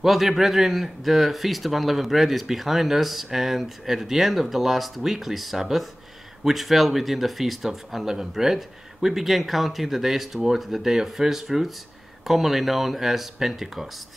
Well, dear brethren, the Feast of Unleavened Bread is behind us, and at the end of the last weekly Sabbath, which fell within the Feast of Unleavened Bread, we began counting the days toward the Day of First Fruits, commonly known as Pentecost.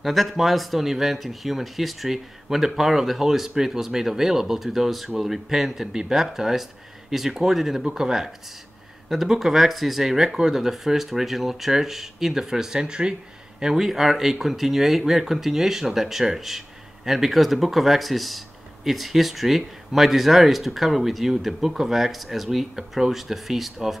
Now, that milestone event in human history, when the power of the Holy Spirit was made available to those who will repent and be baptized, is recorded in the book of Acts. Now, the book of Acts is a record of the first original church in the first century and we are a continua- we are a continuation of that church. And because the book of Acts is its history, my desire is to cover with you the book of Acts as we approach the feast of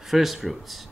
first fruits.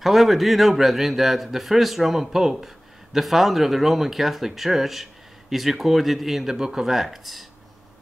However, do you know, brethren, that the first Roman Pope, the founder of the Roman Catholic Church, is recorded in the book of Acts?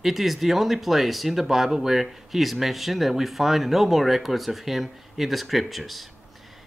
It is the only place in the Bible where he is mentioned, and we find no more records of him in the scriptures.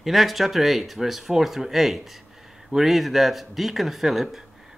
In Acts chapter 8, verse 4 through 8, we read that Deacon Philip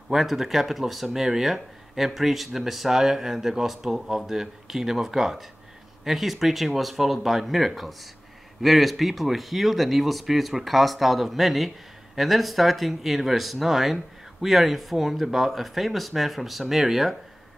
went to the capital of Samaria and preached the Messiah and the gospel of the kingdom of God. And his preaching was followed by miracles. Various people were healed and evil spirits were cast out of many. And then, starting in verse 9, we are informed about a famous man from Samaria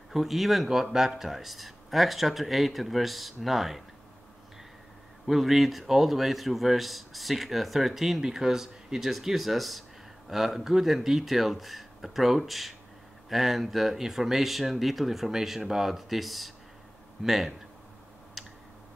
who even got baptized. Acts chapter 8 and verse 9. We'll read all the way through verse uh, 13 because it just gives us a good and detailed approach and uh, information, detailed information about this man.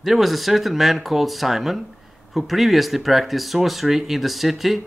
There was a certain man called Simon who previously practiced sorcery in the city.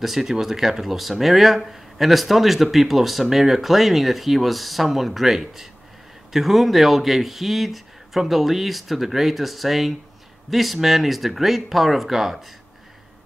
The city was the capital of Samaria and astonished the people of Samaria, claiming that he was someone great, to whom they all gave heed from the least to the greatest, saying, This man is the great power of God.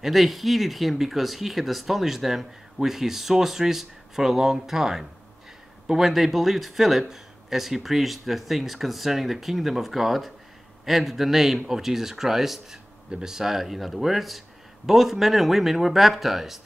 And they heeded him because he had astonished them with his sorceries for a long time. But when they believed Philip, as he preached the things concerning the kingdom of God and the name of Jesus Christ, the Messiah in other words, both men and women were baptized.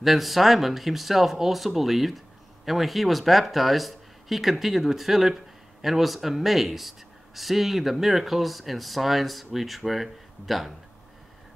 Then Simon himself also believed, and when he was baptized, he continued with Philip and was amazed, seeing the miracles and signs which were done.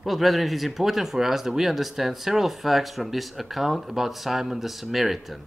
Well, brethren, it is important for us that we understand several facts from this account about Simon the Samaritan.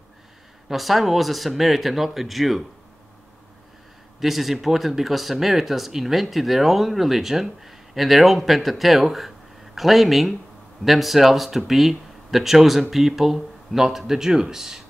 Now, Simon was a Samaritan, not a Jew. This is important because Samaritans invented their own religion and their own Pentateuch, claiming themselves to be the chosen people, not the Jews.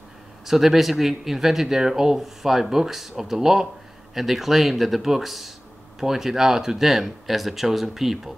So they basically invented their all five books of the law, and they claimed that the books pointed out to them as the chosen people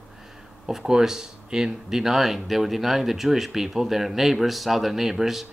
of course, in denying, they were denying the Jewish people, their neighbors, southern neighbors,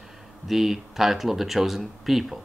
the title of the chosen people.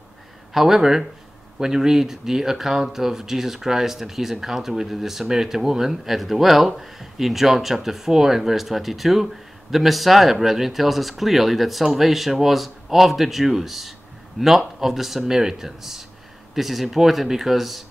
However, when you read the account of Jesus Christ and his encounter with the Samaritan woman at the well in John chapter 4 and verse 22, the Messiah, brethren, tells us clearly that salvation was of the Jews, not of the Samaritans. This is important because,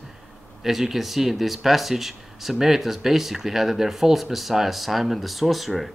as you can see in this passage, Samaritans basically had their false messiah, Simon the sorcerer.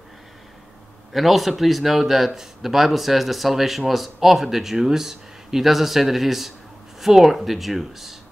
And also, please note that the Bible says that salvation was of the Jews. It doesn't say that it is for the Jews.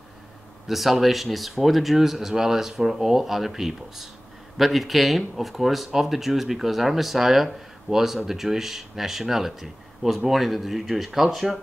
The salvation is for the Jews as well as for all other peoples. But it came, of course, of the Jews because our Messiah was of the Jewish nationality, was born in the Jewish culture,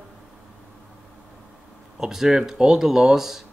observed all the laws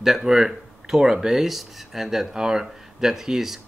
that were Torah based and that are that his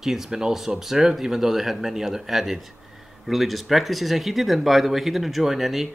kinsmen also observed, even though they had many other added religious practices. And he didn't, by the way, he didn't join any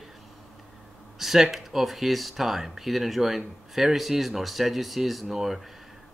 sect of his time. He didn't join Pharisees, nor Sadducees, nor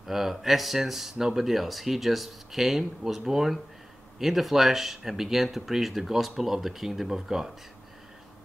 uh, Essenes, nobody else. He just came, was born in the flesh, and began to preach the gospel of the kingdom of God.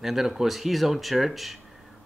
And then, of course, his own church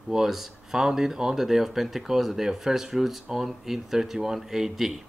was founded on the day of Pentecost, the day of first fruits on in 31 AD.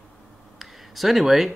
So anyway,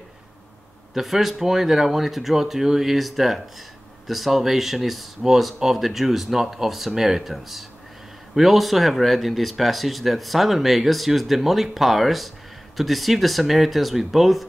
the first point that I wanted to draw to you is that the salvation is, was of the Jews, not of Samaritans. We also have read in this passage that Simon Magus used demonic powers to deceive the Samaritans with both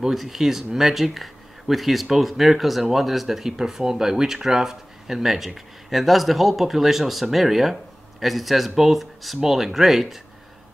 with his magic, with his both miracles and wonders that he performed by witchcraft and magic. And thus the whole population of Samaria as it says both small and great,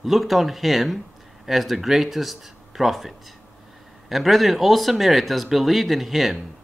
looked on him as the greatest prophet. And brethren, all Samaritans believed in him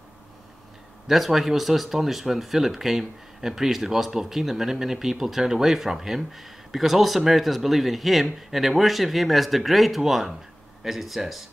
That's why he was so astonished when Philip came and preached the gospel of kingdom. Many, many people turned away from him because all Samaritans believed in him and they worshiped him as the great one, as it says.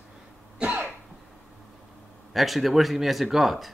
Actually, they worshiped him as a god.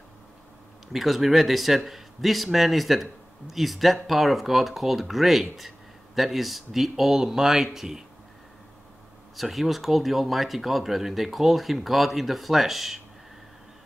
Because we read, they said, This man is that is that power of God called great, that is the Almighty. So he was called the Almighty God, brethren. They called him God in the flesh.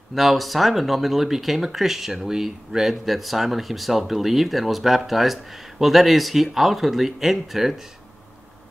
Now, Simon nominally became a Christian. We read that Simon himself believed and was baptized. Well, that is, he outwardly entered,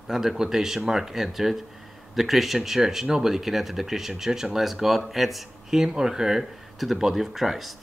under quotation mark, entered the Christian church. Nobody can enter the Christian church unless God adds him or her to the body of Christ.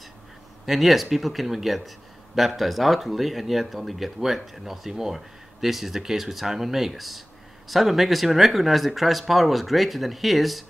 And yes, people can get baptized outwardly and yet only get wet and nothing more. This is the case with Simon Magus. Simon Magus even recognized that Christ's power was greater than his,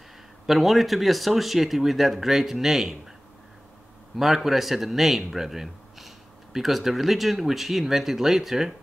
but wanted to be associated with that great name. Mark what I said, the name, brethren. Because the religion which he invented later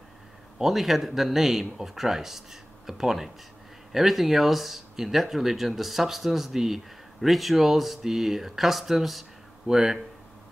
only had the name of Christ upon it. Everything else in that religion, the substance, the rituals, the customs, were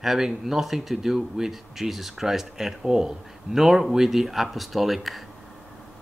having nothing to do with Jesus Christ at all, nor with the apostolic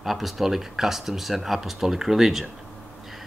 apostolic customs and apostolic religion.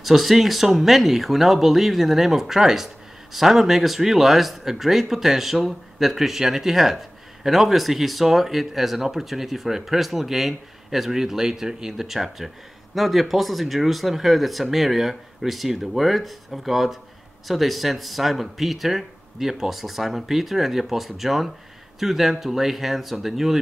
So seeing so many who now believed in the name of Christ, Simon Magus realized a great potential that Christianity had. And obviously he saw it as an opportunity for a personal gain as we read later in the chapter. Now the apostles in Jerusalem heard that Samaria received the word of God, so they sent Simon Peter, the apostle Simon Peter, and the apostle John to them to lay hands on the newly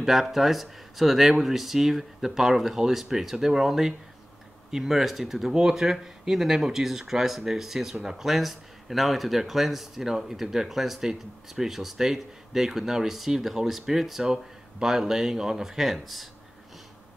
baptized so that they would receive the power of the Holy Spirit. So they were only immersed into the water in the name of Jesus Christ and their sins were now cleansed. And now into their cleansed you know into their cleansed state spiritual state they could now receive the Holy Spirit so by laying on of hands.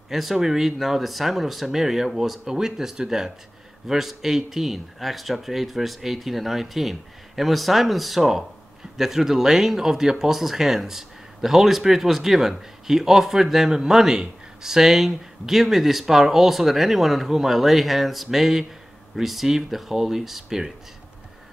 And so we read now that Simon of Samaria was a witness to that. Verse 18 Acts chapter 8 verse 18 and 19 and when Simon saw that through the laying of the apostles hands the Holy Spirit was given he offered them money saying, Give me this power also that anyone on whom I lay hands may receive the Holy Spirit.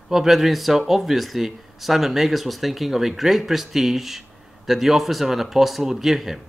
Well, brethren, so obviously Simon Magus was thinking of a great prestige that the office of an apostle would give him.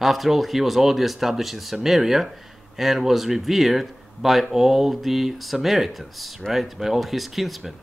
After all, he was already established in Samaria and was revered by all the Samaritans, right? By all his kinsmen.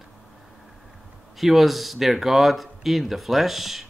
He was their God in the flesh,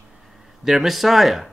their Messiah.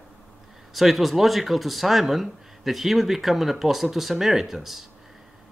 So it was logical to Simon that he would become an apostle to Samaritans.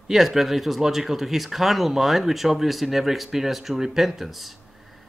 Yes, brethren, it was logical to his carnal mind, which obviously never experienced true repentance.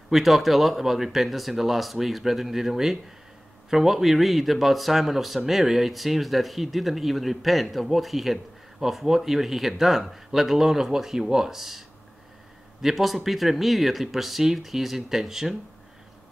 We talked a lot about repentance in the last weeks, brethren, didn't we? From what we read about Simon of Samaria, it seems that he didn't even repent of what he had of what even he had done, let alone of what he was. The apostle Peter immediately perceived his intention.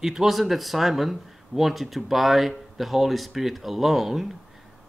It wasn't that Simon wanted to buy the Holy Spirit alone,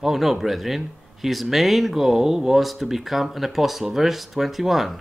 Oh no, brethren, his main goal was to become an apostle. Verse 21.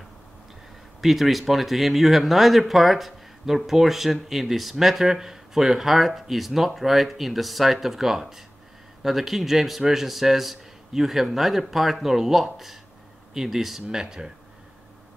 Peter responded to him, You have neither part nor portion in this matter, for your heart is not right in the sight of God. Now, the King James Version says, You have neither part nor lot in this matter,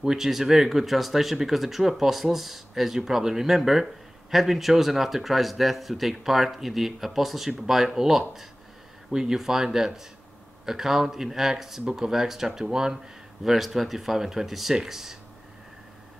which is a very good translation because the true apostles, as you probably remember, had been chosen after Christ's death to take part in the apostleship by lot we, you find that account in Acts, book of Acts, chapter 1, verse 25 and 26.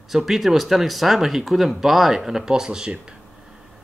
So Peter was telling Simon he couldn't buy an apostleship.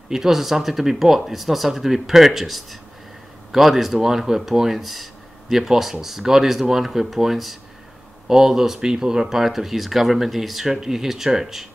It wasn't something to be bought, it's not something to be purchased. God is the one who appoints the apostles. God is the one who appoints all those people who are part of his government in his church. In his church.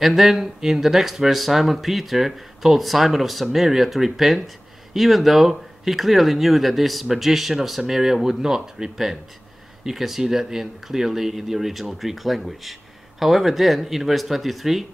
And then in the next verse, Simon Peter told Simon of Samaria to repent, even though he clearly knew that this magician of Samaria would not repent. You can see that in clearly in the original Greek language. However, then in verse 23,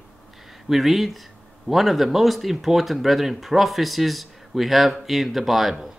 we read one of the most important, brethren, prophecies we have in the Bible.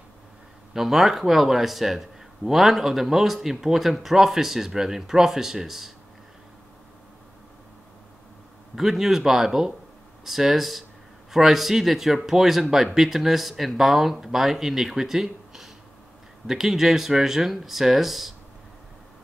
Now, mark well what I said. One of the most important prophecies, brethren, prophecies. Good News Bible says for I see that you are poisoned by bitterness and bound by iniquity. The King James Version says,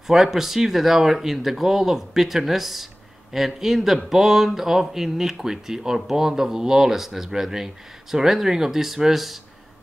For I perceive that thou art in the gall of bitterness and in the bond of iniquity or bond of lawlessness, brethren. So, rendering of this verse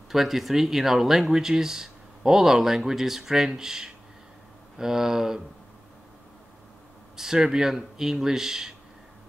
23 in our languages, all our languages, French, uh, Serbian, English,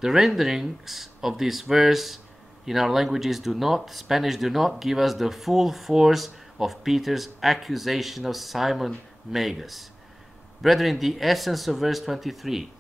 the renderings of this verse in our languages do not, Spanish do not give us the full force of Peter's accusation of Simon Magus. Brethren, the essence of verse 23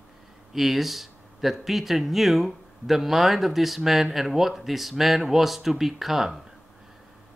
is that Peter knew the mind of this man and what this man was to become.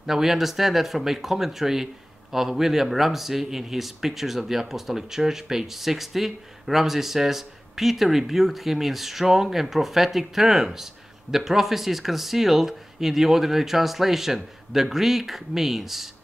Now we understand that from a commentary of William Ramsay in his Pictures of the Apostolic Church, page 60. Ramsay says, Peter rebuked him in strong and prophetic terms. The prophecy is concealed in the ordinary translation. The Greek means,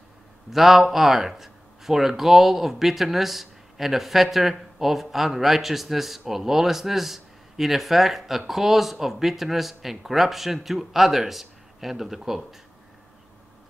Thou art for a gall of bitterness and a fetter of unrighteousness or lawlessness, in effect, a cause of bitterness and corruption to others. End of the quote.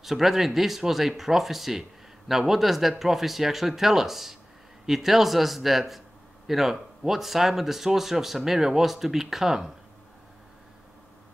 So, brethren, this was a prophecy. Now, what does that prophecy actually tell us? It tells us that, you know, what Simon the sorcerer of Samaria was to become.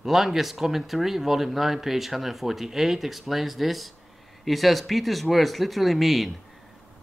Lange's commentary, volume 9, page 148, explains this. He says Peter's words literally mean,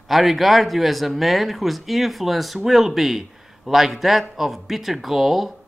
I regard you as a man whose influence will be like that of bitter gall,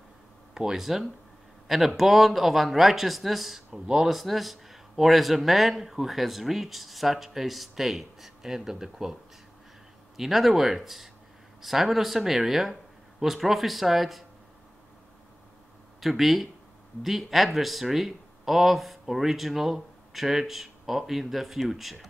poison, and a bond of unrighteousness or lawlessness, or as a man who has reached such a state. End of the quote. In other words, Simon of Samaria was prophesied to be the adversary of original church uh, in the future.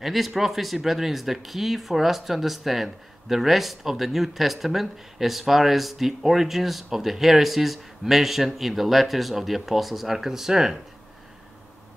And this prophecy, brethren, is the key for us to understand the rest of the New Testament as far as the origins of the heresies mentioned in the letters of the apostles are concerned.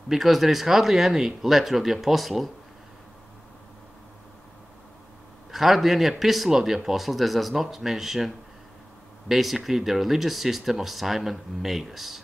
Because there is hardly any letter of the apostle, hardly any epistle of the apostles that does not mention basically the religious system of Simon Magus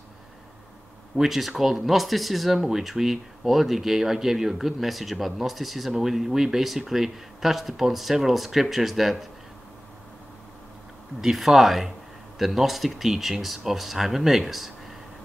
which is called Gnosticism, which we already gave. I gave you a good message about Gnosticism. We, we basically touched upon several scriptures that defy the Gnostic teachings of Simon Magus.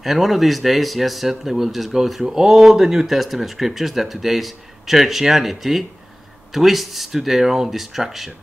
And one of these days, yes, certainly we'll just go through all the New Testament scriptures that today's churchianity twists to their own destruction.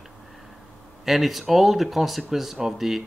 And it's all the consequence of the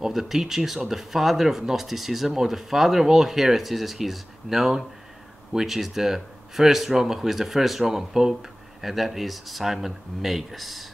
of the teachings of the father of Gnosticism, or the father of all heresies as he is known, which is the first Roman, who is the first Roman Pope, and that is Simon Magus.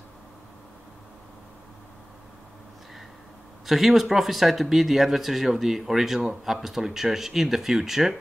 So he was prophesied to be the adversary of the original apostolic church in the future,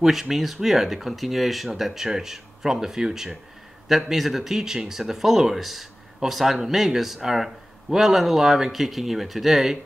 which means we are the continuation of that church from the future. That means that the teachings and the followers of Simon Magus are well and alive and kicking even today,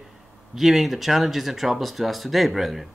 giving the challenges and troubles to us today, brethren.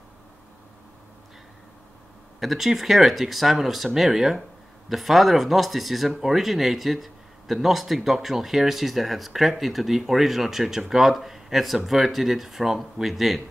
And the chief heretic, Simon of Samaria, the father of Gnosticism, originated the Gnostic doctrinal heresies that had crept into the original Church of God and subverted it from within.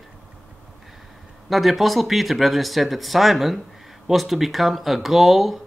Now, the Apostle Peter, brethren, said that Simon was to become a gall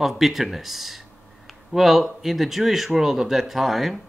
of bitterness. Well, in the Jewish world of that time,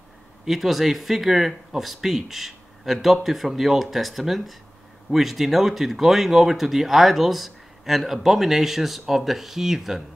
it was a figure of speech adopted from the Old Testament, which denoted going over to the idols and abominations of the heathen.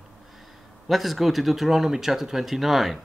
Let us go to Deuteronomy chapter 29.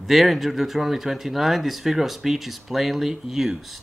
There in Deuteronomy 29, this figure of speech is plainly used.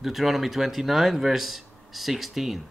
Deuteronomy 29, verse 16.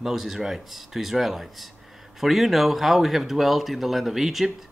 Moses writes to Israelites, For you know how we have dwelt in the land of Egypt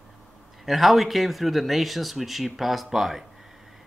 and how we came through the nations which he passed by.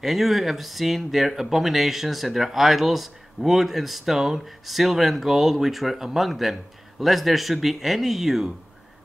And you have seen their abominations and their idols, wood and stone, silver and gold, which were among them, lest there should be any you,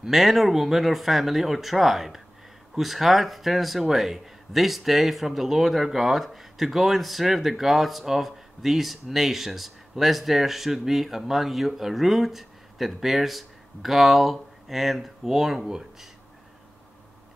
man or woman or family or tribe, whose heart turns away this day from the Lord our God to go and serve the gods of these nations, lest there should be among you a root that bears gall and wormwood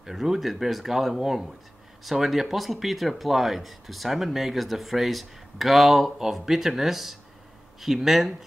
a root that bears gall and wormwood. So when the Apostle Peter applied to Simon Magus the phrase gall of bitterness, he meant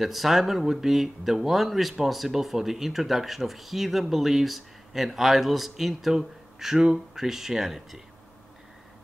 that Simon would be the one responsible for the introduction of heathen beliefs and idols into true Christianity.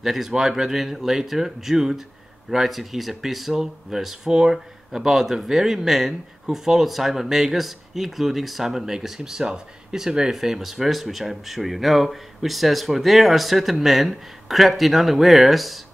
That is why, brethren, later Jude writes in his epistle, verse 4, about the very men who followed Simon Magus, including Simon Magus himself. It's a very famous verse, which I'm sure you know, which says, For there are certain men crept in unawares,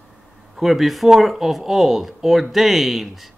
who were before of old ordained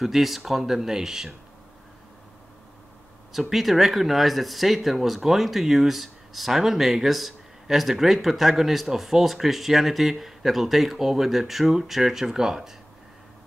to this condemnation. So Peter recognized that Satan was going to use Simon Magus as the great protagonist of false Christianity that will take over the true church of God.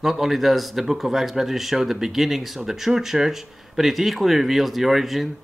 Not only does the book of Acts, brethren, show the beginnings of the true church, but it equally reveals the origin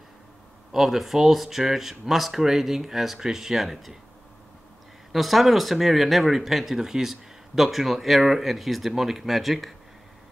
of the false church masquerading as Christianity. Now, Simon of Samaria never repented of his doctrinal error and his demonic magic.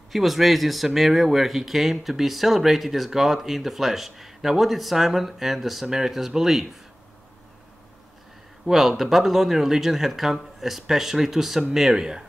He was raised in Samaria, where he came to be celebrated as God in the flesh. Now, what did Simon and the Samaritans believe? Well, the Babylonian religion had come especially to Samaria.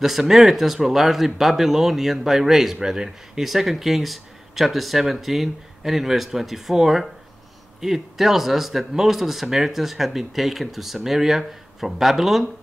The Samaritans were largely Babylonian by race, brethren. In 2 Kings chapter 17 and in verse 24, it tells us that most of the Samaritans had been taken to Samaria from Babylon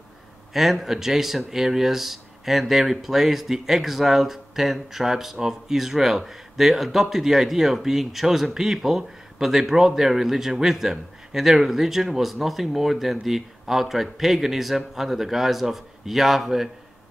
and adjacent areas, and they replaced the exiled ten tribes of Israel. They adopted the idea of being chosen people, but they brought their religion with them and their religion was nothing more than the outright paganism under the guise of Yahweh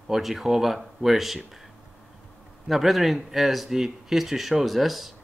or Jehovah worship. Now, brethren, as the history shows us,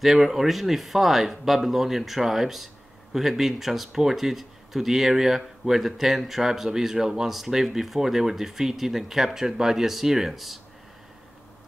there were originally five Babylonian tribes who had been transported to the area where the ten tribes of Israel once lived before they were defeated and captured by the Assyrians.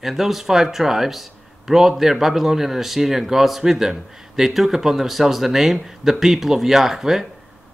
And those five tribes brought their Babylonian and Assyrian gods with them. They took upon themselves the name the people of Yahweh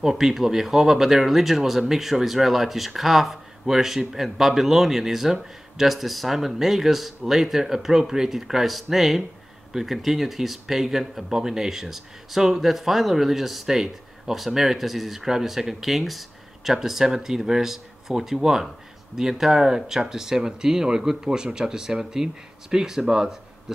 or people of Jehovah, but their religion was a mixture of Israelitish calf worship and Babylonianism, just as Simon Magus later appropriated Christ's name but continued his pagan abominations. So that final religious state of Samaritans is described in 2 Kings chapter 17 verse 41. The entire chapter 17 or a good portion of chapter 17 speaks about the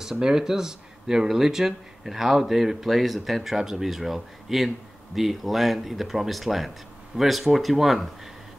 Samaritans, their religion, and how they replaced the ten tribes of Israel in the land, in the promised land. Verse 41,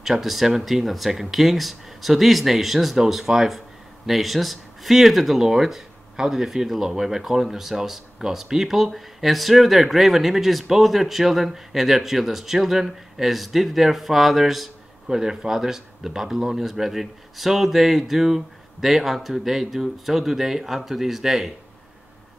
chapter 17 and 2 Kings. So these nations, those five nations, feared the Lord. How did they fear the Lord? Well, by calling themselves God's people and served their graven images, both their children and their children's children, as did their fathers. Who are their fathers? The Babylonians, brethren. So they do they unto they do so do they unto this day.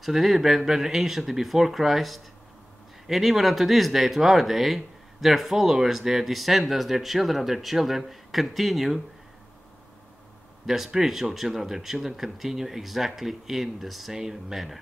So they did, brethren, anciently before Christ, and even unto this day, to our day, their followers, their descendants, their children of their children continue, their spiritual children of their children continue exactly in the same manner.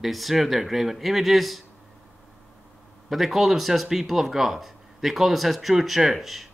They serve their graven images, but they call themselves people of God. They call themselves true church.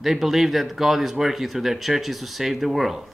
They believe that God is working through their churches to save the world.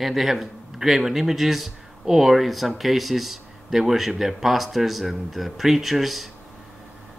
And they have graven images, or in some cases, they worship their pastors and uh, preachers.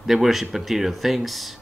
They worship material things.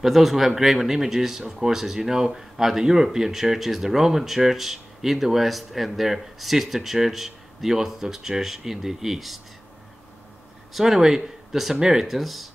But those who have graven images, of course, as you know, are the European churches, the Roman Church in the West, and their sister church, the Orthodox Church in the East. So, anyway, the Samaritans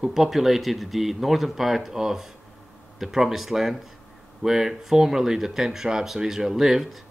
who populated the northern part of the Promised Land, where formerly the ten tribes of Israel lived,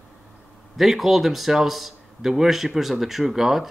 they called themselves the worshippers of the true God,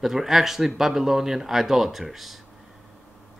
but were actually Babylonian idolaters.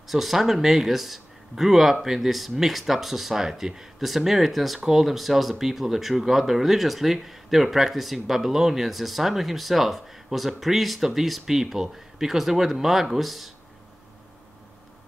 So Simon Magus grew up in this mixed up society. The Samaritans called themselves the people of the true God, but religiously they were practicing Babylonians, and Simon himself was a priest of these people because the word magus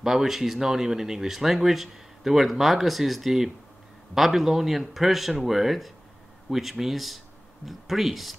by which he is known even in English language. The word magus is the Babylonian Persian word which means priest.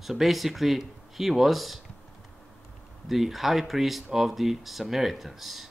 So basically, he was the high priest of the Samaritans.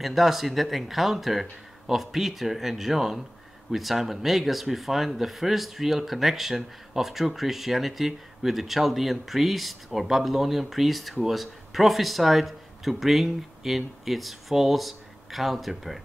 And thus, in that encounter of Peter and John with Simon Magus, we find the first real connection of true Christianity with the Chaldean priest or Babylonian priest who was prophesied to bring in its false counterpart.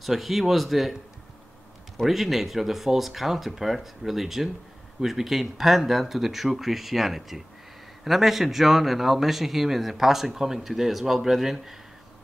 So he was the originator of the false counterpart religion, which became pendant to the true Christianity. And I mentioned John, and I'll mention him in the passing coming today as well, brethren,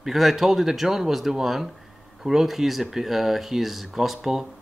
because I told you that John was the one who wrote his, uh, his gospel,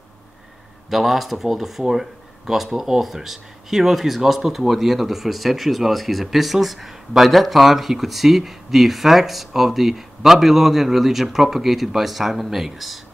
the last of all the four gospel authors. He wrote his gospel toward the end of the first century as well as his epistles. By that time, he could see the effects of the Babylonian religion propagated by Simon Magus.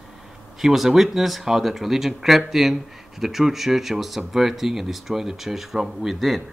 He was a witness how that religion crept in to the true church and was subverting and destroying the church from within.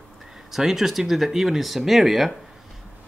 So interestingly, that even in Samaria,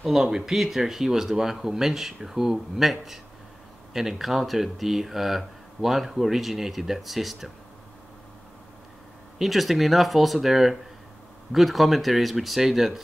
along with Peter, he was the one who, who met and encountered the uh, one who originated that system. Interestingly enough, also there are good commentaries which say that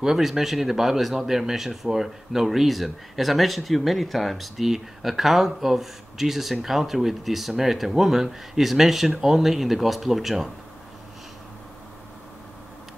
whoever is mentioned in the Bible is not there mentioned for no reason. As I mentioned to you many times, the account of Jesus' encounter with the Samaritan woman is mentioned only in the Gospel of John.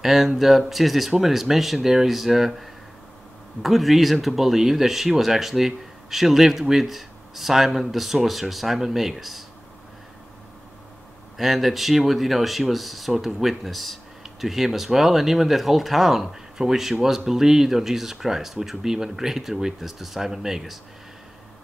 And uh, since this woman is mentioned, there is a good reason to believe that she was actually, she lived with Simon the sorcerer, Simon Magus. And that she would, you know, she was sort of witness to him as well. And even that whole town from which she was believed on Jesus Christ, which would be even greater witness to Simon Magus.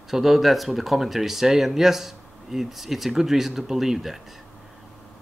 So though that's what the commentaries say, and yes, it's it's a good reason to believe that.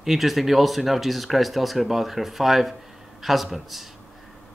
Interestingly, also enough, Jesus Christ tells her about her five husbands.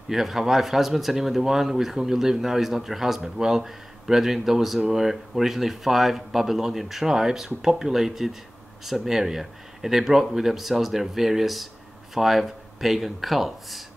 You have five husbands, and even the one with whom you live now is not your husband. Well, brethren, those were originally five Babylonian tribes who populated Samaria, and they brought with themselves their various five pagan cults.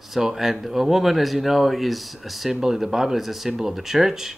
So, and a woman, as you know, is a symbol in the Bible, is a symbol of the church.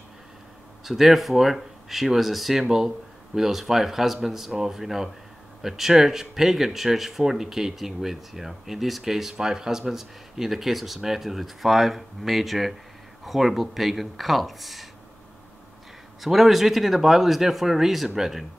So, therefore, she was a symbol with those five husbands of, you know, a church, pagan church, fornicating with, you know, in this case, five husbands. In the case of Samaritans, with five major, horrible pagan cults. So, whatever is written in the Bible is there for a reason, brethren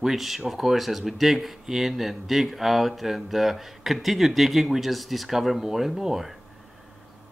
which of course as we dig in and dig out and uh, continue digging we just discover more and more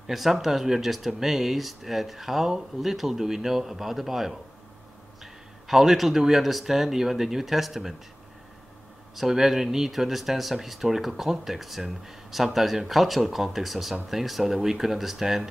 and sometimes we are just amazed at how little do we know about the bible how little do we understand even the new testament so we rather need to understand some historical context and sometimes even cultural context of some things so that we could understand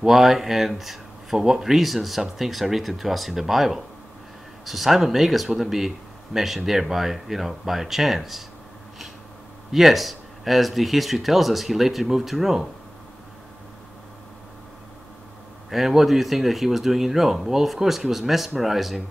why and for what reasons some things are written to us in the bible so simon magus wouldn't be mentioned there by you know by a chance. Yes, as the history tells us, he later moved to Rome. And what do you think that he was doing in Rome? Well, of course, he was mesmerizing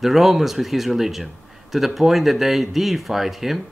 the Romans with his religion to the point that they deified him.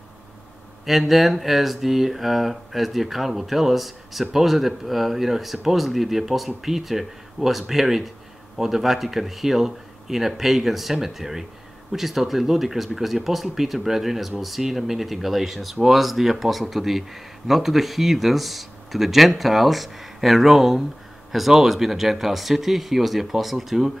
And then, as the uh, as the account will tell us, supposedly, uh, you know, supposedly the apostle Peter was buried on the Vatican Hill in a pagan cemetery which is totally ludicrous because the apostle Peter, brethren, as we'll see in a minute in Galatians, was the apostle to the not to the heathens, to the Gentiles, and Rome has always been a Gentile city. He was the apostle to,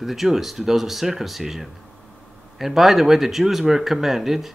to the Jews, to those of circumcision. And by the way, the Jews were commanded,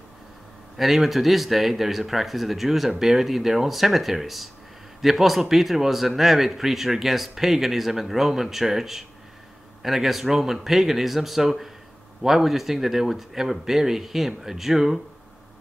and even to this day, there is a practice that the Jews are buried in their own cemeteries. The apostle Peter was an avid preacher against paganism and Roman church, and against Roman paganism, so why would you think that they would ever bury him, a Jew,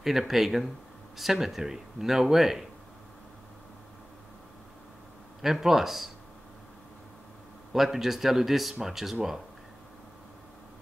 in a pagan cemetery? No way. And plus, let me just tell you this much as well.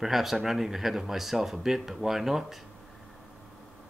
Perhaps I'm running ahead of myself a bit, but why not?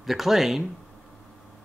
The claim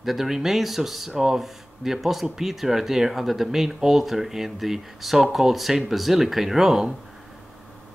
that the remains of, of the Apostle Peter are there under the main altar in the so called Saint Basilica in Rome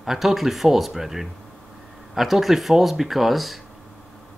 are totally false, brethren are totally false because,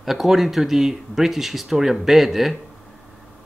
according to the British historian Bede,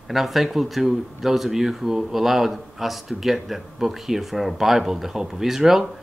and I'm thankful to those of you who allowed us to get that book here for our Bible, The Hope of Israel.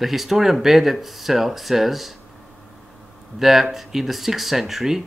The historian Bede says that in the 6th century,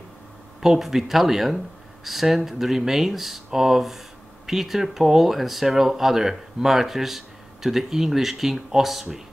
Pope Vitalian sent the remains of Peter, Paul, and several other martyrs to the English king Oswy.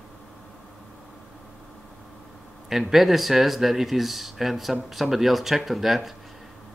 And Bede says that it is, and some, somebody else checked on that,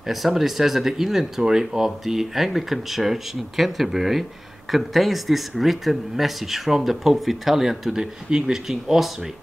and somebody says that the inventory of the Anglican Church in Canterbury contains this written message from the Pope Vitalian to the English King Oswy,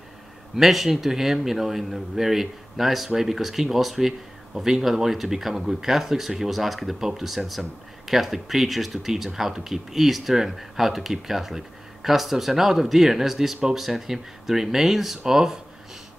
mentioning to him, you know, in a very nice way, because King Oswy of England wanted to become a good Catholic, so he was asking the Pope to send some Catholic preachers to teach them how to keep Easter and how to keep Catholic customs. And out of dearness, this Pope sent him the remains of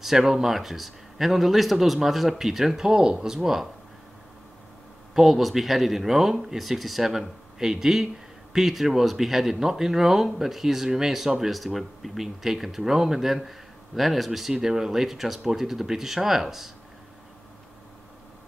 several martyrs. And on the list of those martyrs are Peter and Paul as well. Paul was beheaded in Rome in 67 AD. Peter was beheaded not in Rome, but his remains obviously were being taken to Rome, and then, then as we see, they were later transported to the British Isles.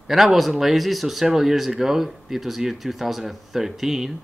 And I wasn't lazy, so several years ago, it was year 2013,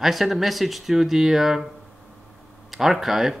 I sent a message to the uh, archive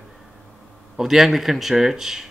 of the Anglican Church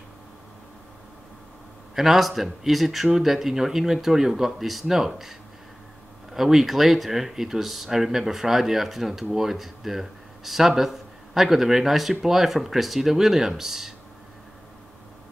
and asked them, is it true that in your inventory you've got this note? A week later, it was, I remember Friday afternoon toward the Sabbath, I got a very nice reply from Cressida Williams.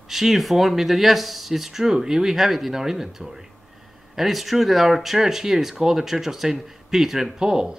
She informed me that yes, it's true, we have it in our inventory. And it's true that our church here is called the Church of St. Peter and Paul.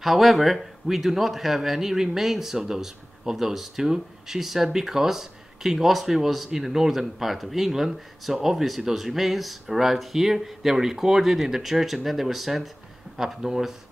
However, we do not have any remains of those of those two, she said, because King Oswy was in the northern part of England, so obviously those remains arrived here. They were recorded in the church and then they were sent up north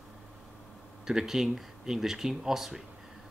to the king, English King Oswy.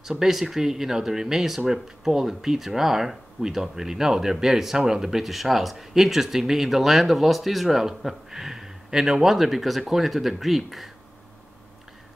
So basically, you know, the remains of where Paul and Peter are, we don't really know. They're buried somewhere on the British Isles. Interestingly, in the land of lost Israel. and no wonder, because according to the Greek,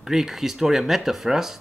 Greek historian Metaphrast,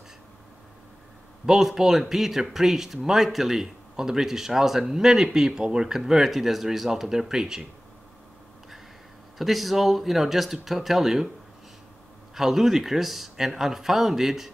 both Paul and Peter preached mightily on the British Isles, and many people were converted as the result of their preaching. So this is all, you know, just to tell you how ludicrous and unfounded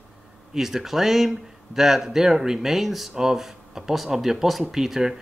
is the claim that there remains of, of the Apostle Peter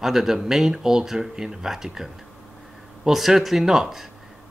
under the main altar in Vatican. Well, certainly not.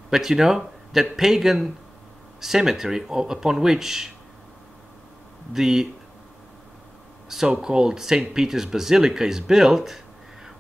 But you know, that pagan cemetery upon which the so-called St. Peter's Basilica is built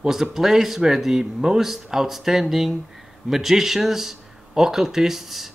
was the place where the most outstanding magicians, occultists,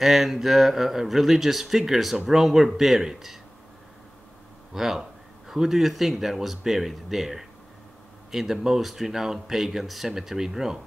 and uh, uh, uh, religious figures of Rome were buried. Well, who do you think that was buried there in the most renowned pagan cemetery in Rome?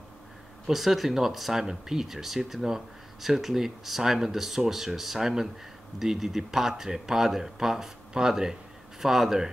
Well, certainly not Simon Peter, certainly, certainly Simon the sorcerer, Simon the, the, the padre, padre, pa, padre Father,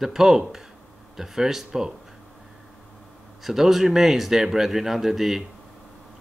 the Pope, the first Pope. So those remains there, brethren, under the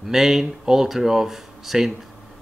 main altar of St.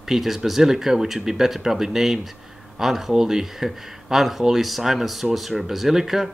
Peter's Basilica, which would be better probably named Unholy, Unholy Simon Sorcerer Basilica,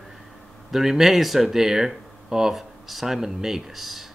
the remains are there of Simon Magus.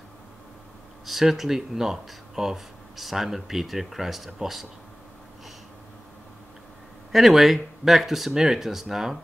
Certainly not of Simon Peter, Christ's Apostle. Anyway, back to Samaritans now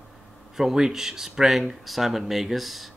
from which sprang Simon Magus.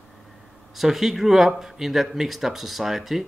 So he grew up in that mixed up society.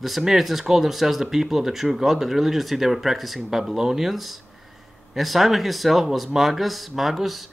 The Samaritans called themselves the people of the true God, but religiously they were practicing Babylonians. And Simon himself was Magus, Magus,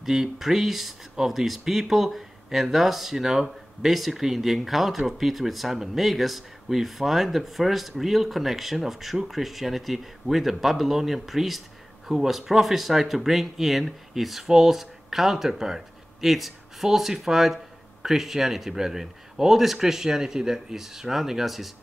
the priest of these people, and thus, you know, basically in the encounter of Peter with Simon Magus, we find the first real connection of true Christianity with the Babylonian priest who was prophesied to bring in its false counterpart, its falsified Christianity, brethren. All this Christianity that is surrounding us is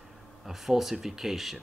a falsification.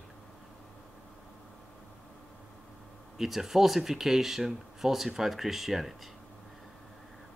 It's a falsification, falsified Christianity.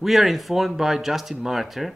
We are informed by Justin Martyr.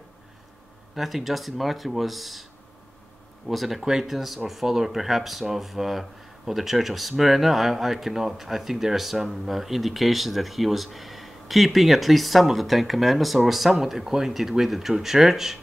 I think Justin Martyr was was an acquaintance or follower perhaps of uh, of the Church of Smyrna. I, I cannot. I think there are some uh, indications that he was keeping at least some of the Ten Commandments or was somewhat acquainted with the true church.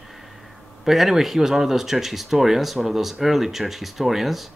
But anyway, he was one of those church historians, one of those early church historians.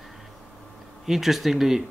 Interestingly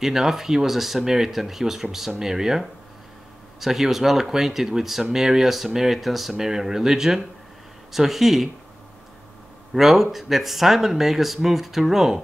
enough, he was a Samaritan. He was from Samaria. So he was well acquainted with Samaria, Samaritan, Samarian religion. So he wrote that Simon Magus moved to Rome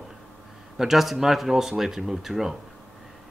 now, Justin Martyr also later moved to Rome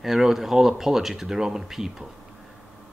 and wrote a whole apology to the Roman people.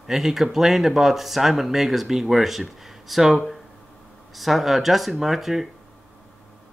And he complained about Simon Magus being worshipped. So, uh, Justin Martyr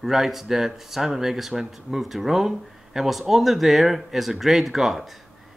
writes that Simon Magus went moved to Rome and was honored there as a great god.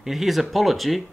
In his apology,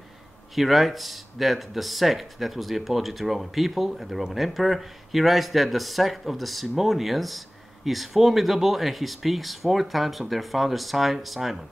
he writes that the sect, that was the apology to Roman people and the Roman emperor, he writes that the sect of the Simonians is formidable and he speaks four times of their founder Simon.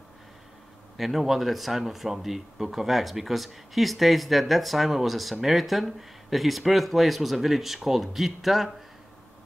And no wonder that Simon from the book of Acts, because he states that that Simon was a Samaritan, that his birthplace was a village called Gitta,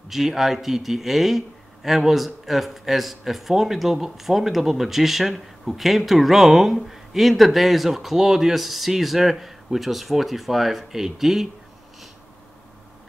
G I T T A, and was a, as a formidable, formidable magician who came to Rome in the days of Claudius Caesar, which was 45 AD,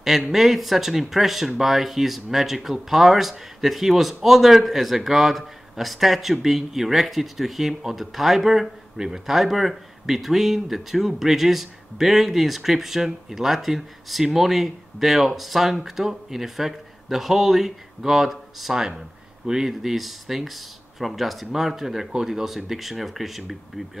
and made such an impression by his magical powers that he was honored as a god, a statue being erected to him on the Tiber, river Tiber, between the two bridges, bearing the inscription in Latin Simoni Deo Sancto, in effect, the holy god Simon. We read these things from Justin Martyr, and they're quoted also in Dictionary of Christian Bi Bi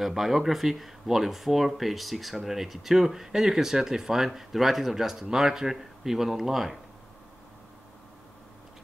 uh, Biography, Volume 4, page 682, and you can certainly find the writings of Justin Martyr even online.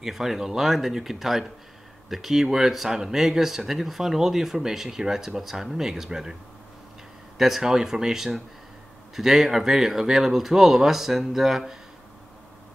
You can find it online, then you can type the keyword Simon Magus, and then you can find all the information he writes about Simon Magus, brethren. That's how information today are very available to all of us, and uh,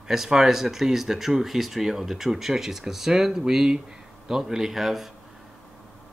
as far as at least the true history of the true church is concerned, we don't really have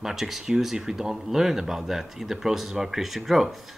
much excuse if we don't learn about that in the process of our Christian growth.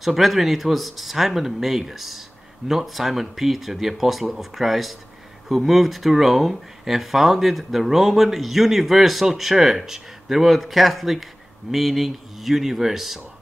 So, brethren, it was Simon Magus, not Simon Peter, the apostle of Christ, who moved to Rome and founded the Roman Universal Church, the word Catholic meaning universal.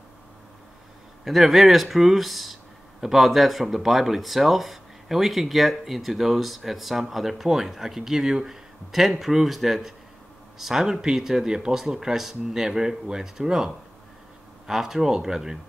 And there are various proofs about that from the Bible itself, and we can get into those at some other point. I can give you 10 proofs that Simon Peter, the apostle of Christ, never went to Rome. After all, brethren,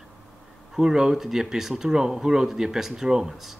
who wrote the epistle to Rome, who wrote the epistle to Romans?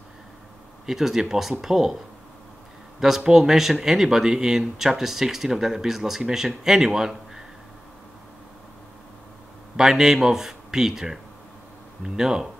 It was the apostle Paul. Does Paul mention anybody in chapter 16 of that epistle? Does he mention anyone by name of Peter? No,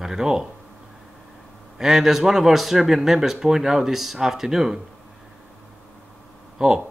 not at all. And as one of our Serbian members pointed out this afternoon, oh,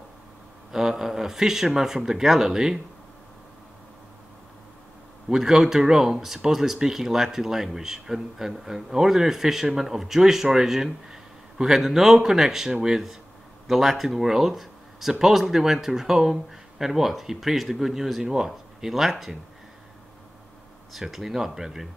uh, a fisherman from the Galilee would go to Rome, supposedly speaking Latin language. An, an, an, ordinary fisherman of Jewish origin who had no connection with the Latin world supposedly went to Rome and what? He preached the good news in what? In Latin. Certainly not, brethren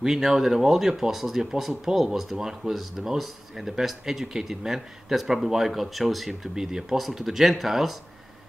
we know that of all the apostles, the apostle Paul was the one who was the most and the best educated man. That's probably why God chose him to be the apostle to the Gentiles,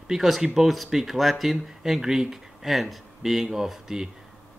because he both speak Latin and Greek, and being of the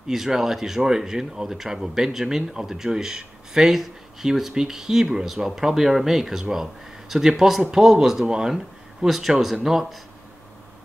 Israelitish origin of the tribe of Benjamin of the Jewish faith, he would speak Hebrew as well, probably Aramaic as well. So the apostle Paul was the one who was chosen, not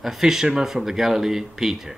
a fisherman from the Galilee, Peter.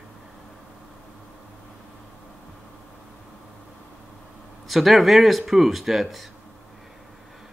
So there are various proofs that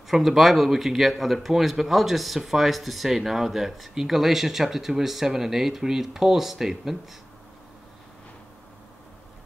from the Bible we can get other points, but I'll just suffice to say now that in Galatians chapter 2 verse 7 and 8 we read Paul's statement.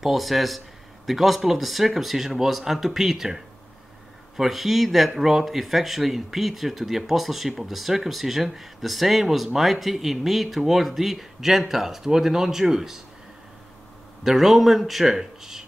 Paul says, The gospel of the circumcision was unto Peter. For he that wrought effectually in Peter to the apostleship of the circumcision, the same was mighty in me toward the Gentiles, toward the non Jews. The Roman church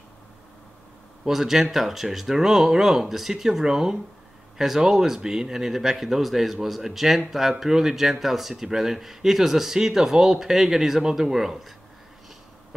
was a Gentile church. The Rome, Rome, the city of Rome, has always been, and in the, back in those days was a Gentile, purely Gentile city, brethren. It was the seat of all paganism of the world.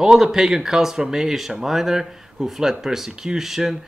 All the pagan cults from Asia Minor who fled persecution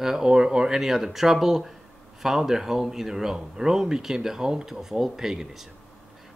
uh, or, or any other trouble found their home in Rome. Rome became the home of all paganism.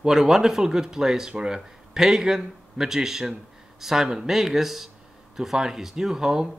What a wonderful good place for a pagan magician, Simon Magus, to find his new home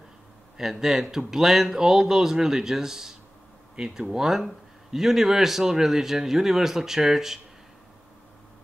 and then to blend all those religions into one universal religion, universal church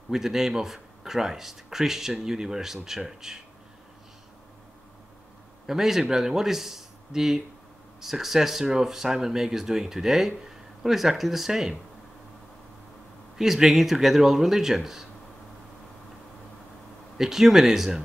with the name of Christ, Christian Universal Church. Amazing, brethren. What is the successor of Simon Magus doing today? Well, exactly the same. He's bringing together all religions. Ecumenism,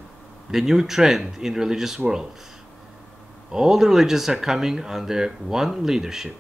the new trend in religious world. All the religions are coming under one leadership.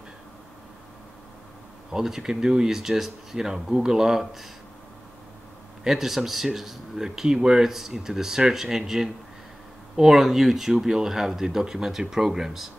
All that you can do is just, you know, Google out, enter some keywords into the search engine, or on YouTube you'll have the documentary programs.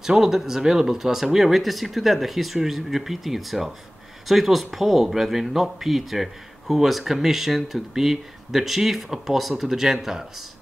So all of that is available to us, and we are witnessing to that. The history is repeating itself. So it was Paul, brethren, not Peter, who was commissioned to be the chief apostle to the Gentiles.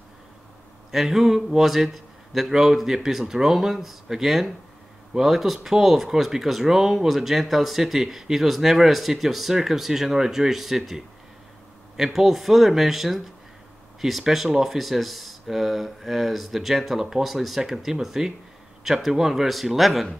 And who was it that wrote the epistle to Romans? Again, well, it was Paul, of course, because Rome was a Gentile city. It was never a city of circumcision or a Jewish city. And Paul further mentioned his special office as, uh, as the Gentile apostle in 2 Timothy chapter 1, verse 11,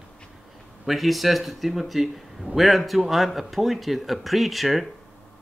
when he says to Timothy, Whereunto I am appointed a preacher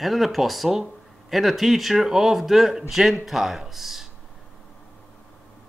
and an apostle and a teacher of the Gentiles.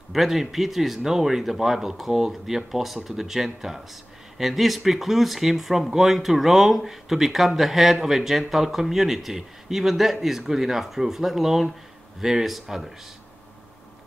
Brethren, Peter is nowhere in the Bible called the apostle to the Gentiles. And this precludes him from going to Rome to become the head of a Gentile community. Even that is good enough proof, let alone various others.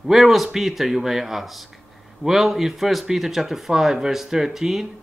Where was Peter, you may ask? Well, in 1 Peter chapter 5, verse 13,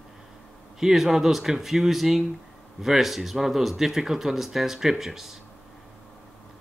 here is one of those confusing verses, one of those difficult to understand scriptures.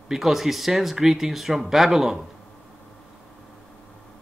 Because he sends greetings from Babylon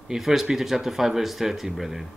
in 1 Peter chapter 5 verse 13, brethren.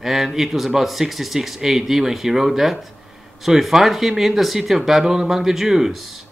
And it was about 66 AD when he wrote that. So we find him in the city of Babylon among the Jews.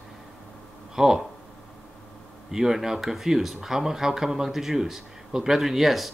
Oh, you are now confused. How, how come among the Jews? Well, brethren, yes,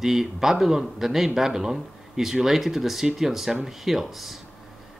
the Babylon, the name Babylon is related to the city on seven hills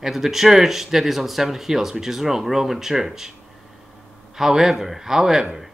and to the church that is on seven hills, which is Rome, Roman church. However, however,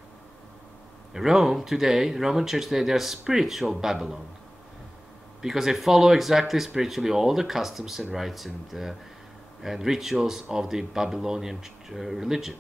Rome today, the Roman Church today, they're spiritual Babylon because they follow exactly spiritually all the customs and rites and uh, and rituals of the Babylonian uh, religion.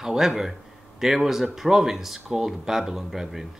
However, there was a province called Babylon, brethren.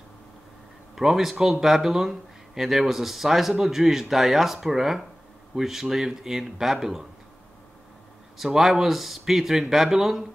Province called Babylon, and there was a sizable Jewish diaspora which lived in Babylon. So why was Peter in Babylon?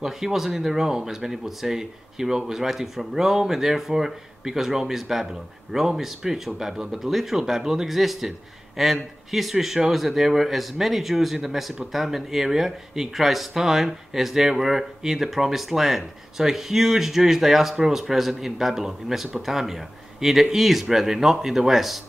Well, he wasn't in the Rome, as many would say. He wrote, was writing from Rome, and therefore, because Rome is Babylon. Rome is spiritual Babylon, but the literal Babylon existed. And history shows that there were as many Jews in the Mesopotamian area in Christ's time as there were in the Promised Land. So a huge Jewish diaspora was present in Babylon, in Mesopotamia, in the east, brethren, not in the west.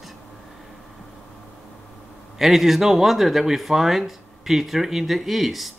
And it is no wonder that we find Peter in the east.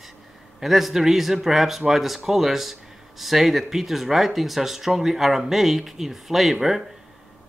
And that's the reason, perhaps, why the scholars say that Peter's writings are strongly Aramaic in flavor,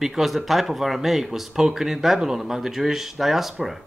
because the type of Aramaic was spoken in Babylon among the Jewish diaspora.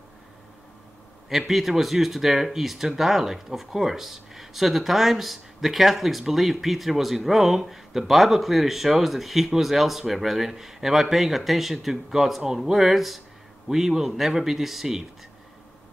And Peter was used to their Eastern dialect, of course. So at the times the Catholics believed Peter was in Rome, the Bible clearly shows that he was elsewhere, brethren. And by paying attention to God's own words, we will never be deceived.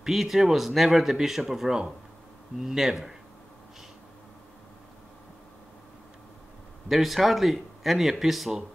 Peter was never the Bishop of Rome. Never. There is hardly any epistle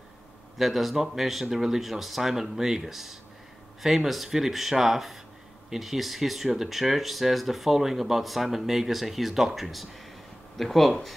that does not mention the religion of Simon Magus. Famous Philip Schaff, in his History of the Church, says the following about Simon Magus and his doctrines. The quote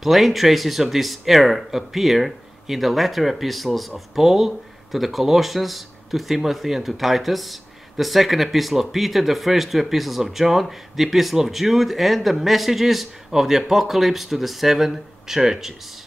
Plain traces of this error appear in the letter epistles of Paul to the Colossians, to Timothy, and to Titus, the second epistle of Peter, the first two epistles of John, the epistle of Jude, and the messages of the Apocalypse to the seven churches.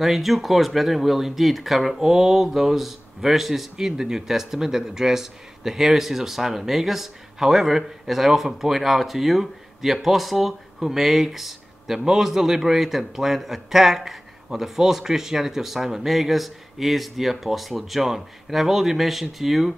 Now, in due course, brethren, we'll indeed cover all those verses in the New Testament that address the heresies of Simon Magus. However, as I often point out to you, the apostle who makes the most deliberate and planned attack on the false Christianity of Simon Magus is the apostle John. And I've already mentioned to you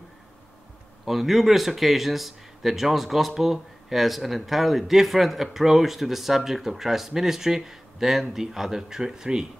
on numerous occasions that John's gospel has an entirely different approach to the subject of Christ's ministry than the other three.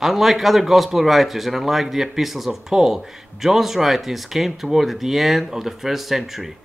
Unlike other gospel writers and unlike the epistles of Paul, John's writings came toward the end of the first century,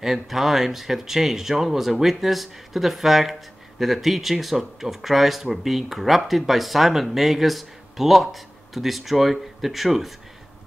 and times had changed. John was a witness to the fact that the teachings of, of Christ were being corrupted by Simon Magus' plot to destroy the truth.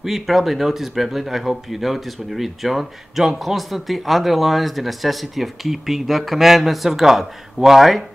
We probably notice, Bremlin, I hope you notice when you read John, John constantly underlines the necessity of keeping the commandments of God. Why?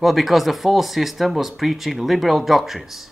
Well, because the false system was preaching liberal doctrines.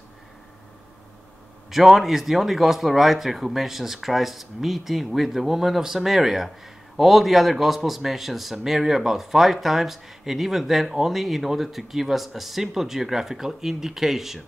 John is the only gospel writer who mentions Christ's meeting with the woman of Samaria. All the other gospels mention Samaria about five times, and even then only in order to give us a simple geographical indication.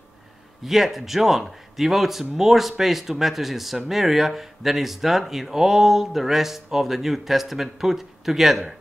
Yet John devotes more space to matters in Samaria than is done in all the rest of the New Testament put together.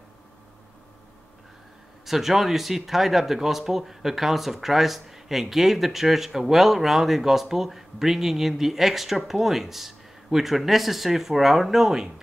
So, John, you see, tied up the gospel accounts of Christ and gave the church a well rounded gospel, bringing in the extra points which were necessary for our knowing.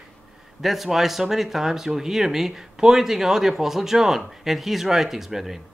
That's why so many times you'll hear me pointing out the Apostle John and his writings, brethren.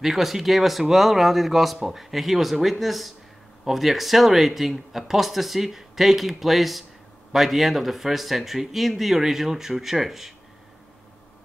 Because he gave us a well rounded gospel and he was a witness of the accelerating apostasy taking place by the end of the first century in the original true church.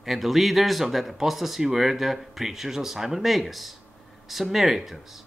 And the leaders of that apostasy were the preachers of Simon Magus, Samaritans,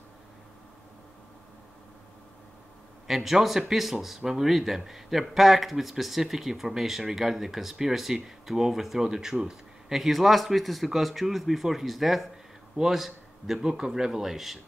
and John's epistles, when we read them, they're packed with specific information regarding the conspiracy to overthrow the truth. And his last witness to God's truth before his death was the book of Revelation.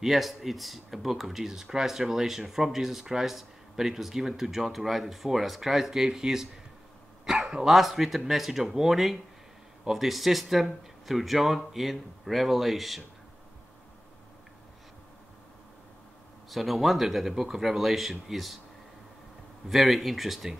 Yes, it's a book of Jesus Christ, revelation from Jesus Christ, but it was given to John to write it for us. Christ gave his last written message of warning of this system through John in Revelation. So no wonder that the book of Revelation is very interesting.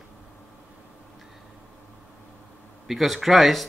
Because Christ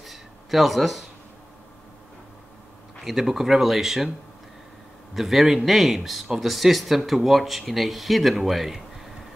tells us in the book of Revelation the very names of the system to watch in a hidden way.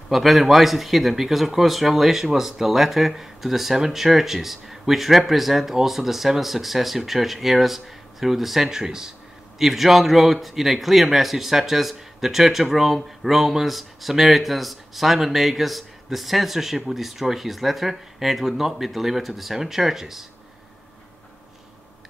Well, brethren, why is it hidden? Because, of course, Revelation was the letter to the seven churches, which represent also the seven successive church eras through the centuries. If John wrote in a clear message such as the Church of Rome, Romans, Samaritans, Simon Magus, the censorship would destroy his letter and it would not be delivered to the seven churches.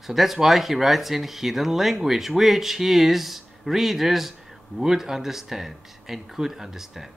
So that's why he writes in hidden language, which his readers would understand and could understand.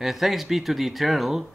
And thanks be to the Eternal,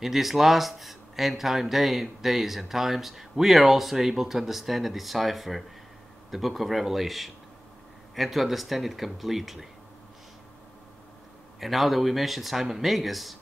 in these last end time day, days and times, we are also able to understand and decipher the book of Revelation and to understand it completely. And now that we mentioned Simon Magus,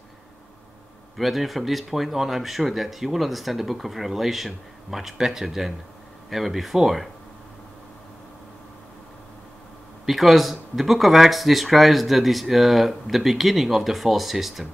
brethren, from this point on, I'm sure that you will understand the book of Revelation much better than ever before. Because the book of Acts describes the, uh, the beginning of the false system.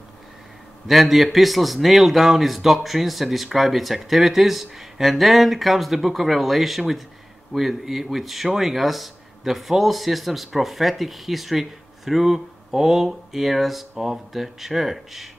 Then the epistles nail down its doctrines and describe its activities. And then comes the book of Revelation with, with, with showing us the false system's prophetic history through all eras of the church.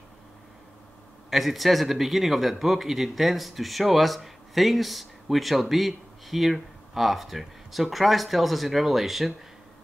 As it says at the beginning of that book, it intends to show us things which shall be hereafter. So Christ tells us in Revelation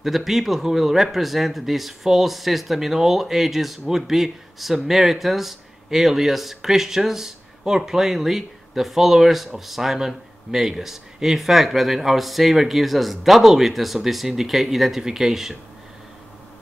that the people who will represent this false system in all ages would be Samaritans, alias Christians, or plainly the followers of Simon Magus. In fact, brethren, our Savior gives us double witness of this identification.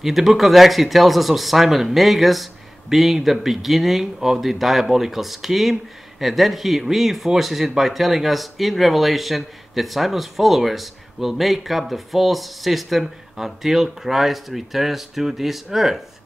In the book of Acts, he tells us of Simon Magus being the beginning of the diabolical scheme, and then he reinforces it by telling us in Revelation that Simon's followers will make up the false system until Christ returns to this earth.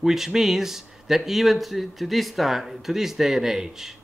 Which means that even to, to this time, to this day and age,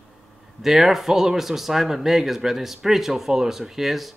they are followers of Simon Magus, brethren, spiritual followers of his,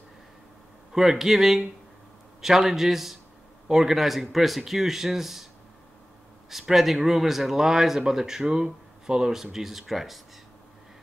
who are giving challenges, organizing persecutions, spreading rumors and lies about the true followers of Jesus Christ.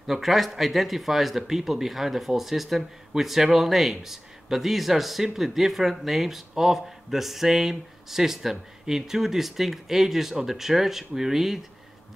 Now, Christ identifies the people behind the false system with several names, but these are simply different names of the same system. In two distinct ages of the church, we read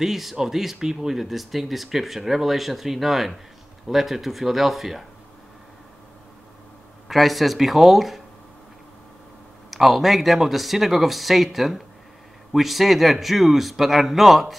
these of these people with a distinct description. Revelation 3 9, letter to Philadelphia. Christ says, Behold, I'll make them of the synagogue of Satan, which say they're Jews, but are not,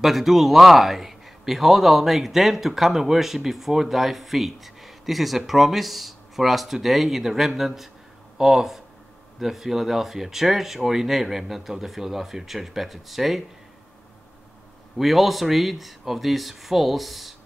but do lie. Behold, I'll make them to come and worship before thy feet. This is a promise for us today in the remnant of the Philadelphia church, or in a remnant of the Philadelphia church, better to say. We also read of these false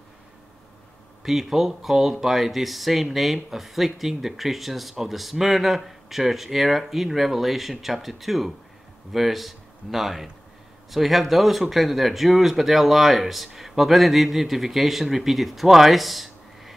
people called by this same name afflicting the Christians of the Smyrna church era in Revelation chapter 2, verse 9. So you have those who claim that they're Jews, but they're liars. Well, brethren, the identification repeated twice,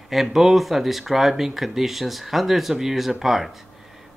and both are describing conditions hundreds of years apart.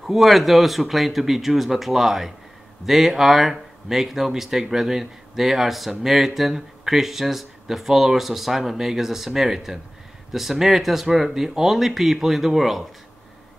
Who are those who claim to be Jews but lie? They are, make no mistake, brethren, they are Samaritan Christians, the followers of Simon Magus the Samaritan. The Samaritans were the only people in the world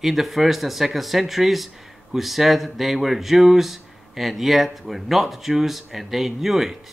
in the first and second centuries who said they were Jews and yet were not Jews and they knew it.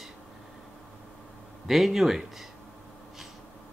They knew it.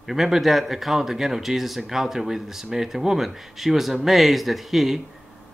Remember that account again of Jesus' encounter with the Samaritan woman. She was amazed that he,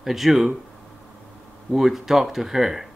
a Jew, would talk to her.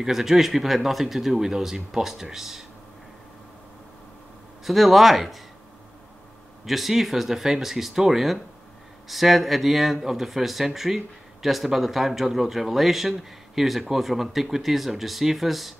Because the Jewish people had nothing to do with those impostors. So they lied. Josephus, the famous historian, said at the end of the first century, just about the time John wrote Revelation, here is a quote from Antiquities of Josephus,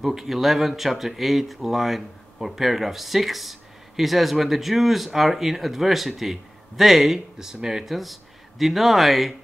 book 11, chapter 8, line or paragraph 6. He says, When the Jews are in adversity, they, the Samaritans, deny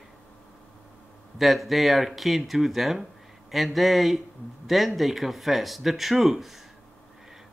that they are kin to them, and they then they confess the truth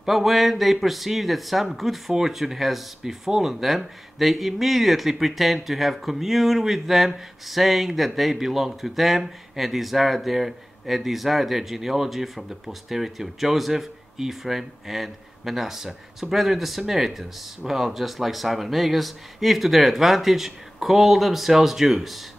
but when they perceive that some good fortune has befallen them, they immediately pretend to have commune with them, saying that they belong to them and desire their, and desire their genealogy from the posterity of Joseph, Ephraim, and Manasseh. So, brethren, the Samaritans, well, just like Simon Magus, if to their advantage, call themselves Jews.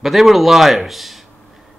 But they were liars.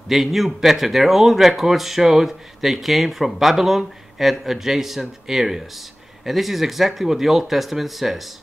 They knew better. Their own records showed they came from Babylon and adjacent areas. And this is exactly what the Old Testament says.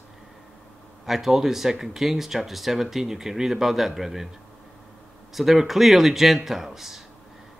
I told you in 2 Kings chapter 17, you can read about that, brethren. So they were clearly Gentiles.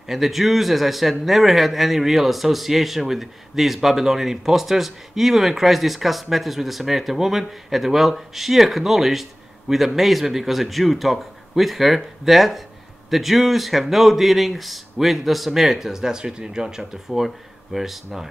And the Jews, as I said, never had any real association with these Babylonian impostors. Even when Christ discussed matters with the Samaritan woman at the well, she acknowledged with amazement because a Jew talked with her that the Jews have no dealings with the Samaritans. That's written in John chapter 4, verse 9.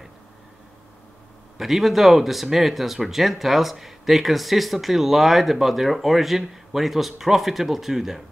But even though the Samaritans were Gentiles, they consistently lied about their origin when it was profitable to them.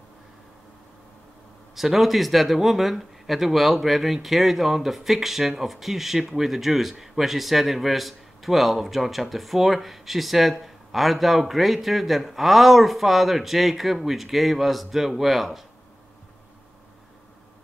So notice that the woman at the well, brethren, carried on the fiction of kinship with the Jews. When she said in verse 12 of John chapter 4, she said, Art thou greater than our father Jacob, which gave us the well?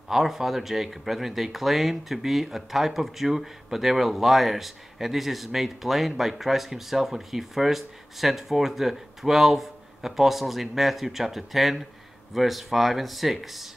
Our father Jacob. Brethren, they claim to be a type of Jew, but they were liars. And this is made plain by Christ himself when he first sent forth the 12 apostles in Matthew chapter 10, verse 5 and 6.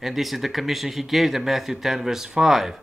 And this is the commission he gave them, Matthew 10, verse 5.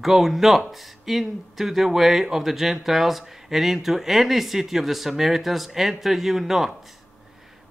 Go not into the way of the Gentiles, and into any city of the Samaritans enter you not,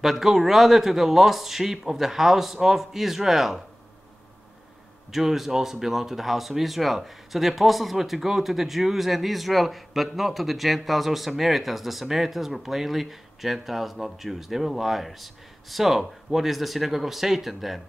but go rather to the lost sheep of the house of Israel. Jews also belong to the house of Israel. So the apostles were to go to the Jews and Israel, but not to the Gentiles or Samaritans. The Samaritans were plainly Gentiles, not Jews. They were liars. So, what is the synagogue of Satan then?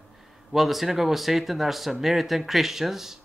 Well, the synagogue of Satan are Samaritan Christians,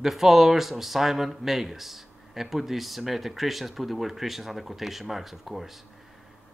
the followers of Simon Magus. And put these Samaritan Christians, put the word Christians under quotation marks, of course.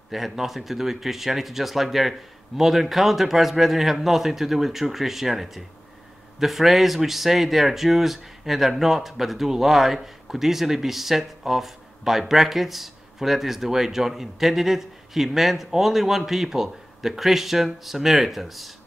They had nothing to do with Christianity, just like their modern counterparts, brethren, have nothing to do with true Christianity. The phrase which say they are Jews and are not but do lie could easily be set off by brackets, for that is the way John intended it. He meant only one people, the Christian Samaritans.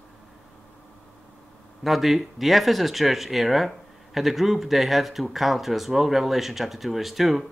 Now the, the Ephesus church era had a group they had to counter as well. Revelation chapter 2 verse 2.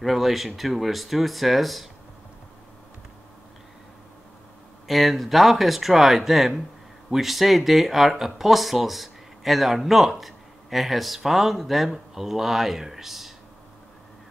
Revelation 2 verse 2 says, And thou hast tried them which say they are apostles and are not, and has found them liars.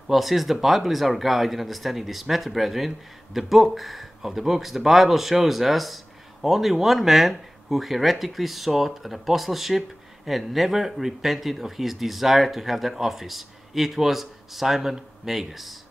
Well, since the Bible is our guide in understanding this matter, brethren, the book of the books, the Bible shows us only one man who heretically sought an apostleship and never repented of his desire to have that office. It was Simon Magus.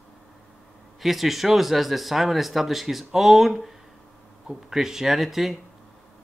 History shows us that Simon established his own Christianity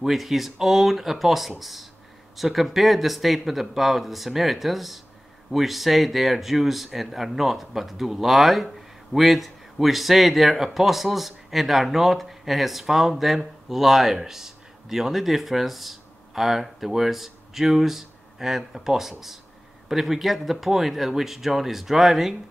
with his own apostles. So compare the statement about the Samaritans, which say they are Jews and are not, but do lie, with which say they are apostles and are not, and has found them liars. The only difference are the words Jews and apostles. But if we get the point at which John is driving,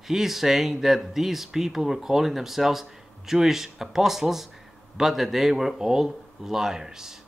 he's saying that these people were calling themselves Jewish apostles, but that they were all liars.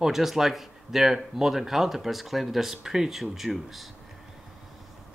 Or just like their modern counterparts claim that they're spiritual Jews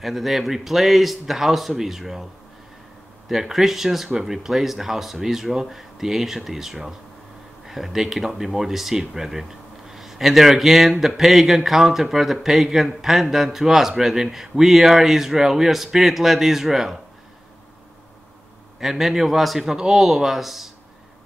and that they have replaced the house of Israel. They are Christians who have replaced the house of Israel, the ancient Israel. They cannot be more deceived, brethren. And there again, the pagan counterpart, the pagan pendant to us, brethren. We are Israel. We are spirit led Israel. And many of us, if not all of us,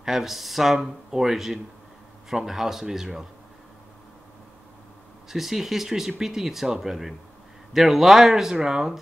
have some origin from the house of Israel. So you see, history is repeating itself, brethren. There are liars around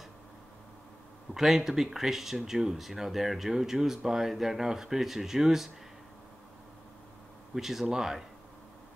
who claim to be Christian Jews. You know, they're Jew, Jews by, they're now spiritual Jews, which is a lie.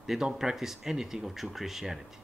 They don't practice anything of true Christianity.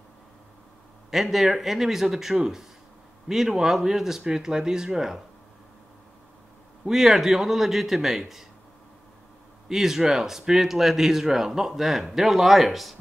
And they're enemies of the truth. Meanwhile, we are the spirit led Israel. We are the only legitimate Israel, spirit led Israel, not them. They're liars.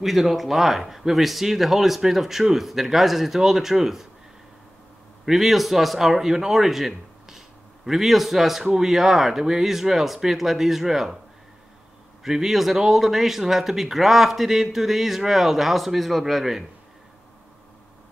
We do not lie. We have received the Holy Spirit of truth that guides us into all the truth, reveals to us our even origin, reveals to us who we are, that we are Israel, spirit led Israel, reveals that all the nations will have to be grafted into the Israel, the house of Israel, brethren.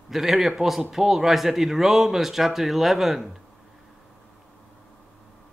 The very Apostle Paul writes that in Romans chapter 11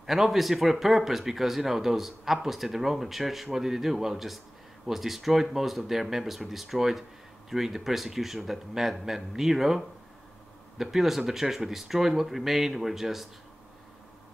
and obviously for a purpose because you know those apostate the roman church what did they do? Well just was destroyed. Most of their members were destroyed during the persecution of that madman nero. The pillars of the church were destroyed. What remained were just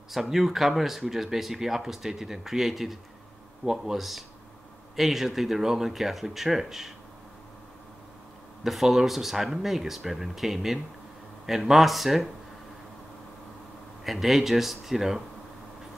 some newcomers who just basically apostated and created what was anciently the roman catholic church. The followers of simon magus brethren came in and masse and they just you know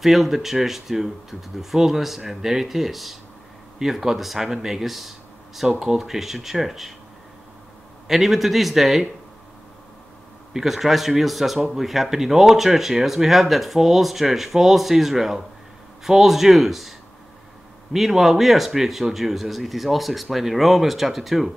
filled the church to, to, to the fullness, and there it is. You have got the Simon Magus so called Christian church. And even to this day, because Christ reveals to us what will happen in all church years, we have that false church, false Israel, false Jews. Meanwhile, we are spiritual Jews, as it is also explained in Romans chapter 2.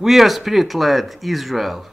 We are spirit led Israel,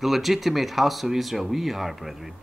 the legitimate house of Israel. We are, brethren.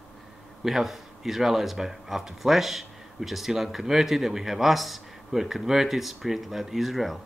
We have Israelites by after flesh, which are still unconverted, and we have us who are converted, spirit-led Israel.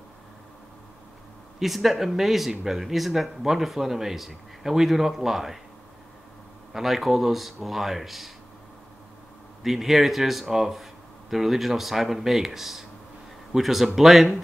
Isn't that amazing, brethren? Isn't that wonderful and amazing? And we do not lie. Unlike all those liars. The inheritors of the religion of Simon Magus, which was a blend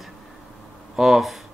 of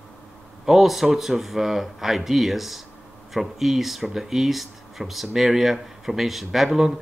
all sorts of uh, ideas from east, from the east, from Samaria, from ancient Babylon,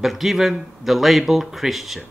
but given the label Christian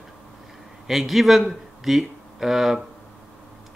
and given the uh,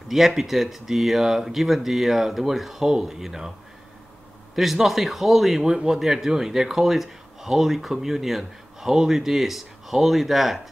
the epithet, the uh, given the uh, the word holy, you know, there's nothing holy in what they're doing. They call it Holy Communion, holy this, holy that.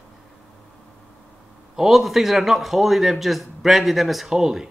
All the things that are not holy, they've just branded them as holy.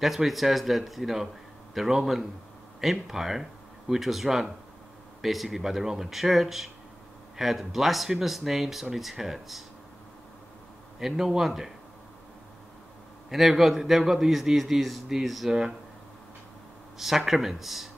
That's what it says that you know the Roman Empire, which was run basically by the Roman Church, had blasphemous names on its heads. And no wonder. And they've got they've got these these these these uh, sacraments,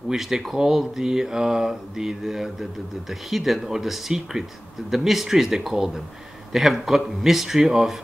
which they call the, uh, the, the, the, the, the hidden or the secret, the, the, mysteries they call them. They have got mystery of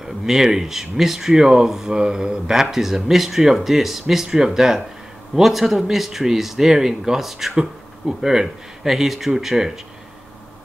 uh, marriage, mystery of uh, baptism, mystery of this, mystery of that what sort of mystery is there in God's true word and His true church?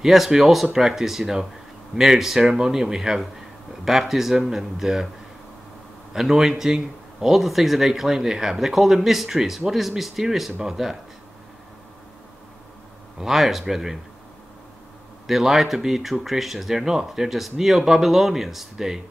Yes, we also practice, you know, marriage ceremony and we have baptism and uh, anointing, all the things that they claim they have. They call them mysteries. What is mysterious about that? Liars, brethren. They lie to be true Christians. They're not. They're just Neo Babylonians today.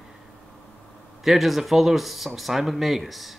They're just the followers of Simon Magus.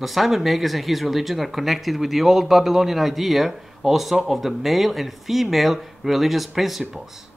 Now, Simon Magus and his religion are connected with the old Babylonian idea also of the male and female religious principles.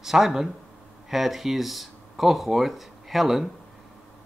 Simon had his cohort, Helen,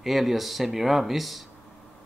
alias Semiramis,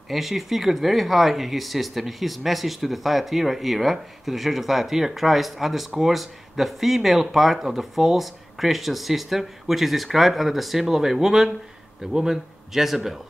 and she figured very high in his system. In his message to the Thyatira era, to the church of Thyatira, Christ underscores the female part of the false Christian system, which is described under the symbol of a woman, the woman Jezebel.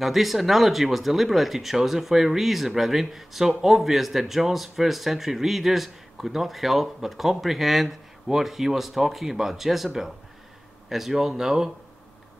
Now, this analogy was deliberately chosen for a reason, brethren, so obvious that John's first century readers could not help but comprehend what he was talking about Jezebel. As you all know,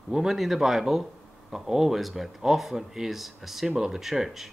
woman in the Bible, not always but often, is a symbol of the church.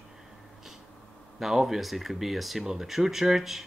Now, obviously, it could be a symbol of the true church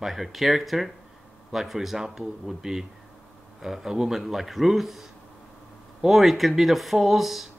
by her character, like, for example, would be a, a woman like Ruth, or it can be the false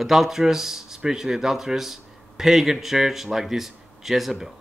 adulterous, spiritually adulterous, pagan church like this Jezebel.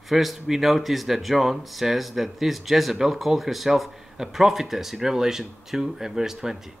First, we notice that John says that this Jezebel called herself a prophetess in Revelation 2 and verse 20.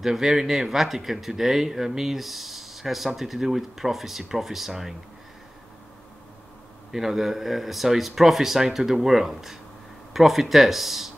The very name Vatican today uh, means has something to do with prophecy, prophesying. You know, the, uh, so it's prophesying to the world. Prophetess.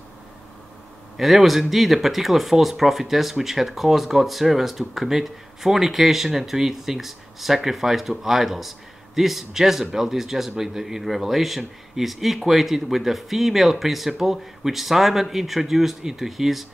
And there was indeed a particular false prophetess which had caused God's servants to commit fornication and to eat things sacrificed to idols. This Jezebel, this Jezebel in, the, in, Revelation, is equated with the female principle which Simon introduced into his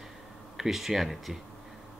Christianity.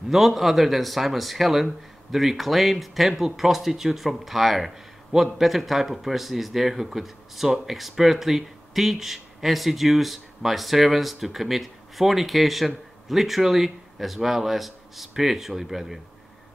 None other than Simon's Helen, the reclaimed temple prostitute from Tyre. What better type of person is there who could so expertly teach and seduce my servants to commit fornication, literally as well as spiritually, brethren.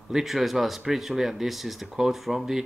Literally as well as spiritually, and this is the quote from the,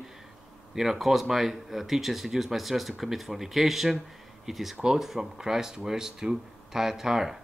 you know, cause my uh, teachers seduce my servants to commit fornication. It is quote from Christ's words to Thyatira.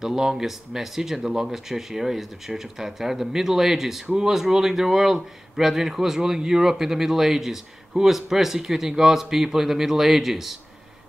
The longest message and the longest church era is the Church of Thyatira. The Middle Ages. Who was ruling the world, brethren? Who was ruling Europe in the Middle Ages? Who was persecuting God's people in the Middle Ages?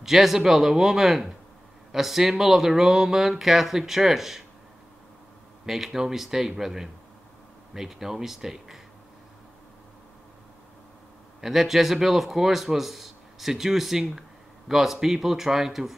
Jezebel, a woman, a symbol of the Roman Catholic Church. Make no mistake, brethren. Make no mistake. And that Jezebel, of course, was seducing God's people, trying to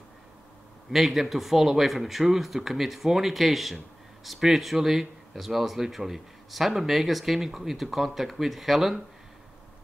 make them to fall away from the truth, to commit fornication, spiritually as well as literally. Simon Magus came in, into contact with Helen,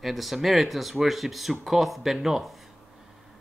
and the Samaritans worshipped Sukkoth Benoth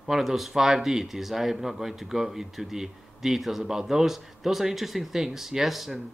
one of those five deities. I am not going to go into the details about those. Those are interesting things, yes, and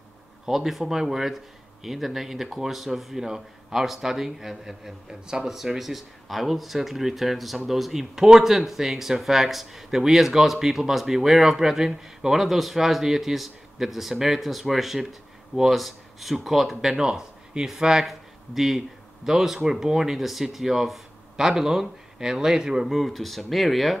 hold me for my word. In the in the course of you know our studying and, and, and, and Sabbath services, I will certainly return to some of those important things and facts that we as God's people must be aware of, brethren. But one of those five deities that the Samaritans worshipped was Sukkot Benoth. In fact, the those who were born in the city of Babylon and later were moved to Samaria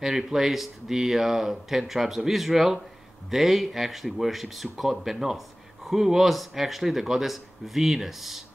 and replaced the uh, ten tribes of Israel, they actually worshipped Sukkot Benoth, who was actually the goddess Venus.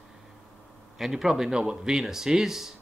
And you probably know what Venus is.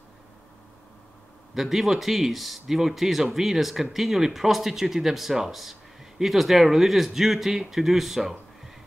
The devotees, devotees of Venus, continually prostituted themselves. It was their religious duty to do so.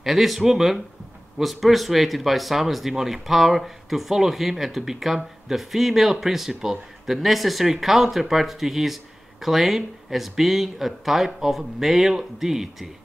And this woman was persuaded by Simon's demonic power to follow him and to become the female principle the necessary counterpart to his claim as being a type of male deity.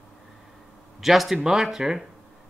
Justin Martyr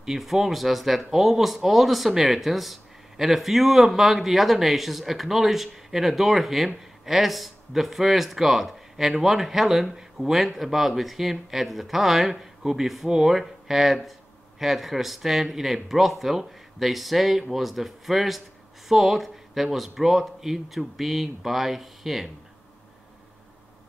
informs us that almost all the Samaritans and a few among the other nations acknowledge and adore him as the first God, and one Helen who went about with him at the time, who before had had her stand in a brothel, they say was the first thought that was brought into being by him.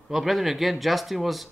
Well, brethren, again, Justin was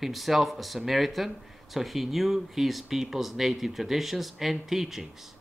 himself a Samaritan, so he knew his people's native traditions and teachings.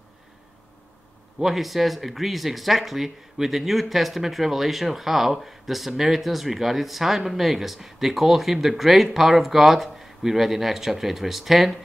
What he says agrees exactly with the New Testament revelation of how the Samaritans regarded Simon Magus. They call him the great power of God. We read in Acts chapter 8, verse 10.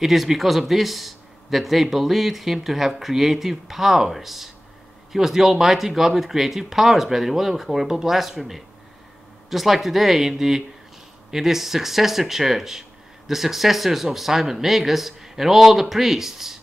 It is because of this that they believed him to have creative powers. He was the Almighty God with creative powers, brethren. What a horrible blasphemy. Just like today in the in this successor church, the successors of Simon Magus and all the priests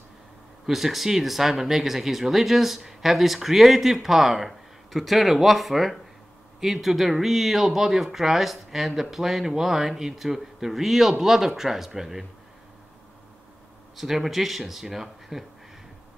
who succeed Simon Magus and his religions have this creative power to turn a wafer into the real body of Christ and the plain wine into the real blood of Christ, brethren. So they're magicians, you know.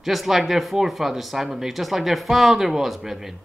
just like their forefather Simon Magus, just like their founder was, brethren.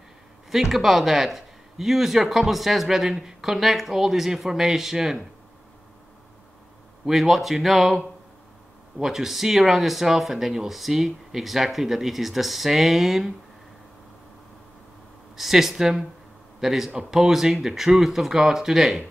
Think about that. Use your common sense, brethren. Connect all this information with what you know what you see around yourself, and then you will see exactly that it is the same system that is opposing the truth of God today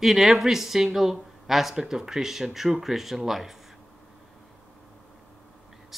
in every single aspect of Christian, true Christian life.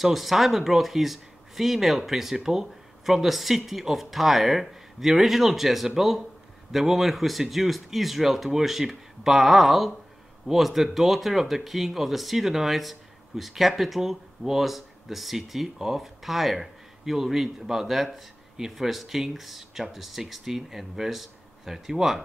So Simon brought his female principle from the city of Tyre, the original Jezebel, the woman who seduced Israel to worship Baal, was the daughter of the king of the Sidonites, whose capital was the city of Tyre. You'll read about that in 1 Kings chapter 16 and verse 31.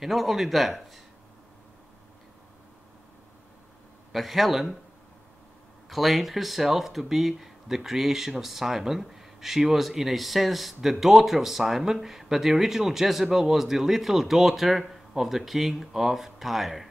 And not only that, but Helen claimed herself to be the creation of Simon. She was, in a sense, the daughter of Simon, but the original Jezebel was the little daughter of the king of Tyre.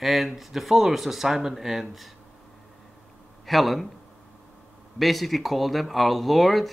And the followers of Simon and Helen basically called them our Lord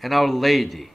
and our Lady.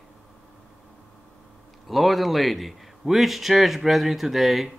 Lord and Lady. Which church, brethren, today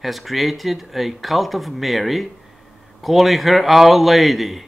has created a cult of Mary, calling her Our Lady?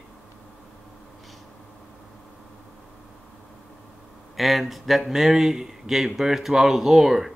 And that Mary gave birth to our Lord.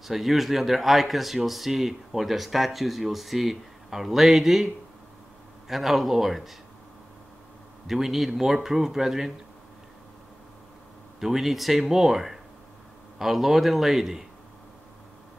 So usually on their icons you'll see, or their statues, you'll see Our Lady and our Lord. Do we need more proof, brethren? Do we need say more? Our Lord and Lady.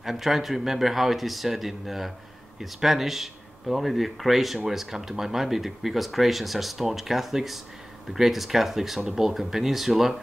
I'm trying to remember how it is said in uh, in Spanish, but only the Croatian words come to my mind because Croatians are staunch Catholics, the greatest Catholics on the Balkan Peninsula.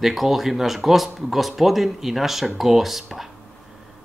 They call him naš gosp gospodin i naša gospa.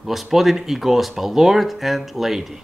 Gospodin i gospa, Lord and Lady.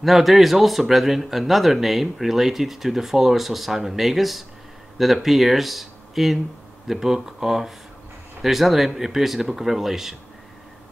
Now there is also, brethren, another name related to the followers of Simon Magus that appears in the book of there is another name that appears in the book of Revelation.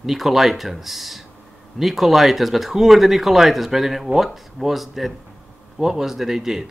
Nicolaitans. Nicolaitans, but who were the Nicolaitans, brethren? What was that what was that they did?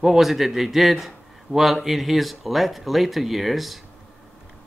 What was it that they did? Well, in his let, later years,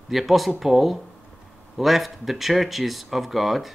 the Apostle Paul left the churches of God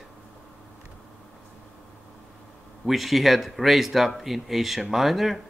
which he had raised up in Asia Minor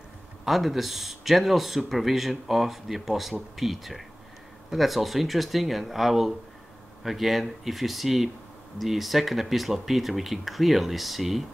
under the general supervision of the Apostle Peter. That's also interesting, and I will again, if you see the second epistle of Peter, we can clearly see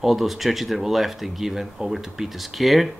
all those churches that were left and given over to Peter's care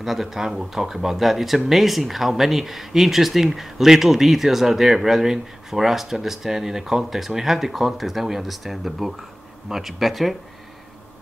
another time we'll talk about that. It's amazing how many interesting little details are there, brethren, for us to understand in a context. When we have the context, then we understand the book much better.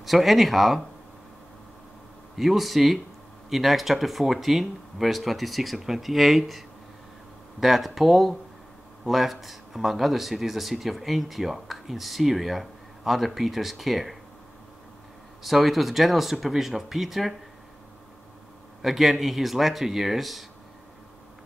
So anyhow, you will see in Acts chapter 14, verse 26 and 28, that Paul left, among other cities, the city of Antioch in Syria under Peter's care. So it was the general supervision of Peter again in his latter years,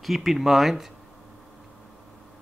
keep in mind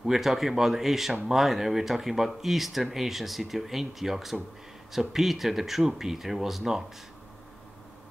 we're talking about the Asia Minor, we're talking about eastern ancient city of Antioch. So, so Peter, the true Peter, was not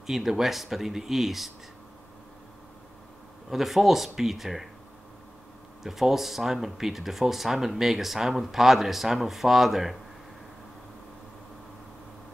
in the west but in the east. Or the false Peter, the false Simon Peter, the false Simon Mega, Simon Padre, Simon Father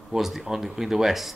was the, on the, in the west.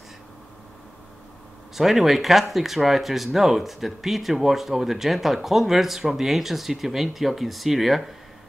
So anyway, Catholic writers note that Peter watched over the Gentile converts from the ancient city of Antioch in Syria,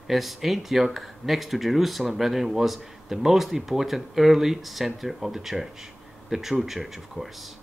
as Antioch, next to Jerusalem, brethren, was the most important early center of the church, the true church, of course.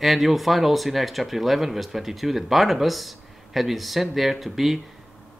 And you'll find also in Acts chapter 11, verse 22, that Barnabas had been sent there to be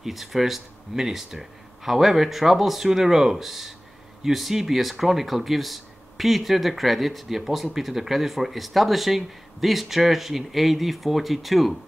its first minister. However, trouble soon arose. Eusebius' chronicle gives Peter the credit, the Apostle Peter the credit for establishing this church in AD 42.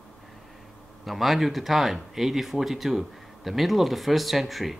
Now, mind you, the time, AD 42, the middle of the first century.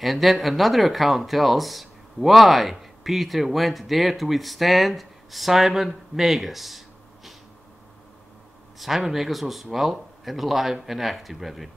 And then another account tells why Peter went there to withstand Simon Magus. Simon Magus was well and alive and active, brethren.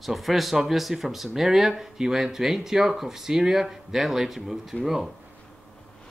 So first, obviously, from Samaria, he went to Antioch of Syria, then later moved to Rome.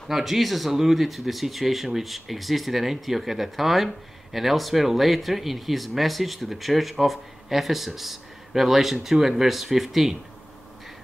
Now, Jesus alluded to the situation which existed in Antioch at that time and elsewhere later in his message to the church of Ephesus. Revelation 2 and verse 15.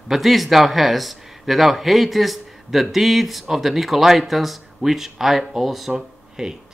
But this thou hast, that thou hatest the deeds of the Nicolaitans, which I also hate.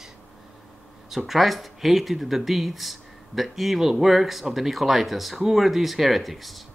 So Christ hated the deeds, the evil works of the Nicolaitans. Who were these heretics?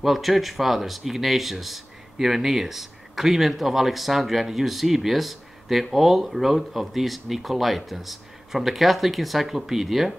Well, church fathers, Ignatius, Irenaeus, Clement of Alexandria, and Eusebius, they all wrote of these Nicolaitans. From the Catholic Encyclopedia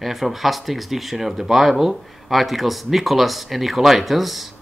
and from Hastings Dictionary of the Bible, articles Nicholas and Nicolaitans,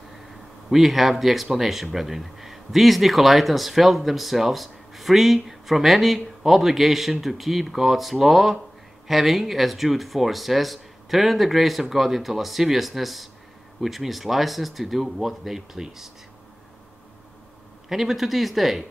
we have the explanation, brethren. These Nicolaitans felt themselves free from any obligation to keep God's law, having, as Jude 4 says, turned the grace of God into lasciviousness, which means license to do what they pleased. And even to this day,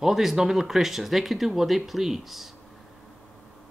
all these nominal Christians, they can do what they please.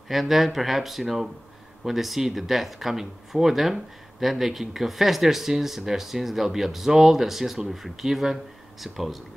And then perhaps, you know, when they see the death coming for them, then they can confess their sins, and their sins they'll be absolved, their sins will be forgiven, supposedly.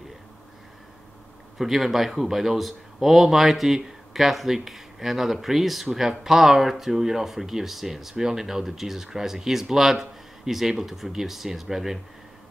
Forgiven by who? By those almighty Catholic and other priests who have power to, you know, forgive sins. We only know that Jesus Christ and His blood is able to forgive sins, brethren.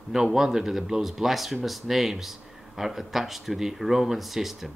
No wonder that the those blasphemous names are attached to the Roman system.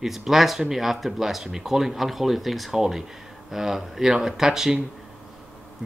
It's blasphemy after blasphemy, calling unholy things holy, uh, you know, attaching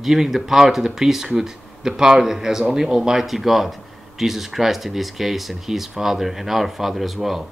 giving the power to the priesthood, the power that has only Almighty God, Jesus Christ in this case, and His Father and our Father as well.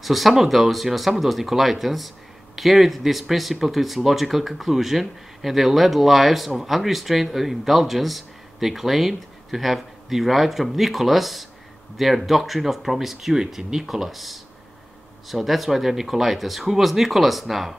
So some of those, you know, some of those Nicolaitans carried this principle to its logical conclusion, and they led lives of unrestrained indulgence. They claimed to have derived from Nicholas their doctrine of promiscuity, Nicholas. So that's why they're Nicolaitas. Who was Nicholas now?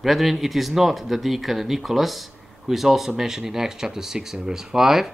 Brethren, it is not the deacon Nicholas, who is also mentioned in Acts chapter 6 and verse 5.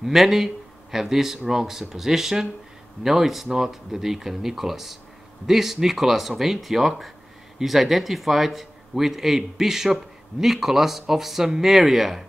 Many have this wrong supposition. No, it's not the deacon Nicholas. This Nicholas of Antioch is identified with a bishop Nicholas of Samaria,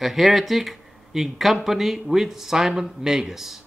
a heretic in company with Simon Magus.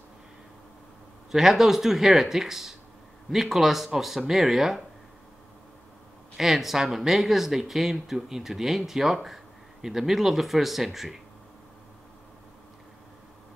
So you have those two heretics, Nicholas of Samaria and Simon Magus, they came to, into the Antioch in the middle of the first century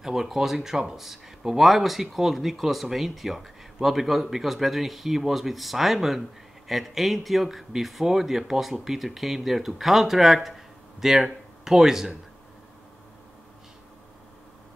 and were causing troubles. But why was he called Nicholas of Antioch? Well, because, because brethren, he was with Simon at Antioch before the Apostle Peter came there to counteract their poison,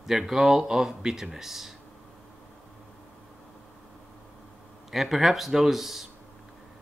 their gall of bitterness. And perhaps those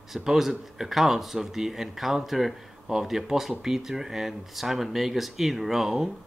supposed accounts of the encounter of the Apostle Peter and Simon Magus in Rome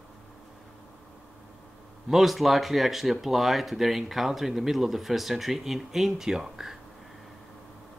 most likely actually apply to their encounter in the middle of the first century in Antioch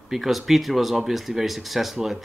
because Peter was obviously very successful at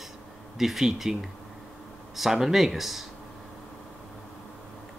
defeating Simon Magus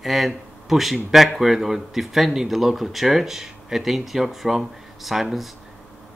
and pushing backward or defending the local church at Antioch from Simon's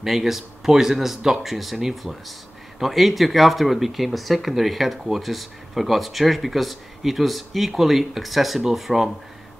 Magus' poisonous doctrines and influence. Now, Antioch afterward became a secondary headquarters for God's church because it was equally accessible from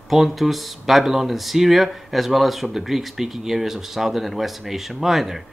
Pontus, Babylon, and Syria, as well as from the Greek speaking areas of southern and western Asia Minor.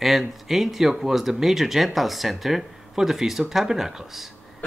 And Antioch was the major Gentile center for the Feast of Tabernacles.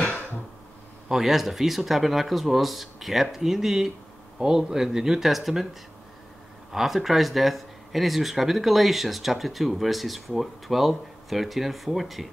oh yes, the Feast of Tabernacles was kept in the Old in the New Testament after Christ's death and is described in Galatians chapter 2, verses 4, 12, 13, and 14.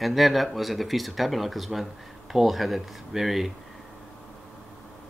And then that was at the Feast of Tabernacles when Paul had that very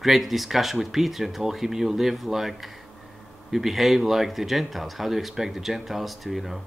great discussion with Peter and told him, You live like, you behave like the Gentiles. How do you expect the Gentiles to, you know,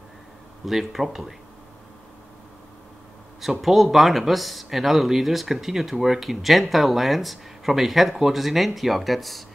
live properly? So Paul, Barnabas, and other leaders continued to work in Gentile lands from a headquarters in Antioch. That's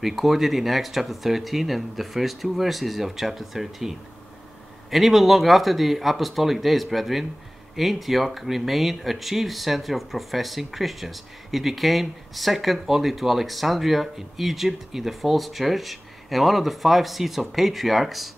recorded in Acts chapter 13 and the first two verses of chapter 13. And even long after the apostolic days, brethren, Antioch remained a chief center of professing Christians. It became second only to Alexandria in Egypt in the false church and one of the five seats of patriarchs.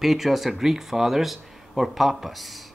Patriarchs are Greek fathers or papas.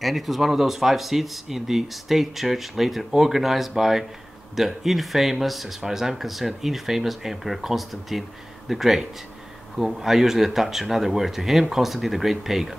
And it was one of those five seats in the state church later organized by the infamous, as far as I'm concerned, infamous Emperor Constantine the Great, whom I usually attach another word to him, Constantine the Great Pagan.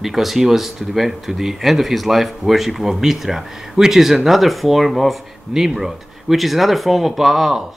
Because he was to the, to the end of his life worshipper of Mithra, which is another form of Nimrod, which is another form of Baal,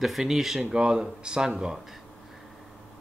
the Phoenician god, sun god.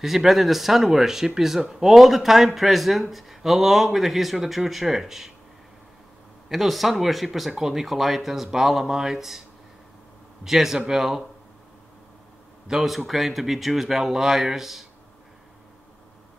You see, brethren, the sun worship is all the time present along with the history of the true church. And those sun worshippers are called Nicolaitans, Balaamites, Jezebel, those who claim to be Jews but are liars.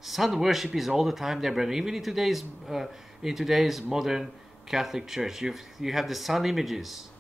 Sun worship is all the time there, brethren. Even in today's uh, in today's modern Catholic Church, you you have the sun images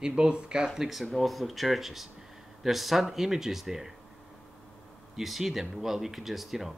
in both Catholics and Orthodox churches. There's sun images there. You see them. Well, you can just you know.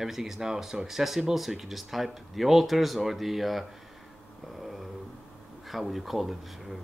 Everything is now so accessible, so you can just type the altars or the uh, uh, how would you call it? Uh,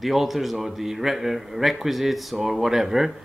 the altars or the re requisites or whatever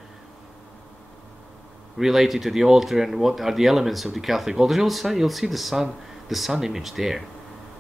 related to the altar and what are the elements of the Catholic altar, you'll see, you'll see the sun, the sun image there.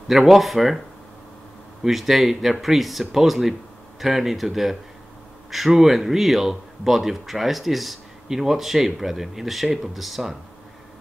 Their wafer, which they their priests supposedly turn into the true and real body of Christ, is in what shape, brethren? In the shape of the sun.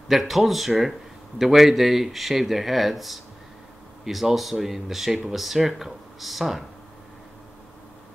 Their tonsure, the way they shave their heads, is also in the shape of a circle, sun.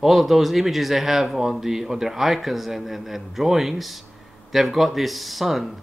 All of those images they have on the on their icons and, and, and drawings they've got this sun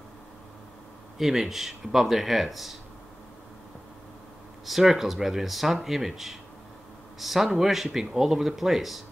image above their heads. Circles, brethren, sun image. Sun worshipping all over the place.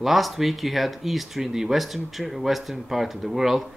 Last week you had Easter in the western western part of the world.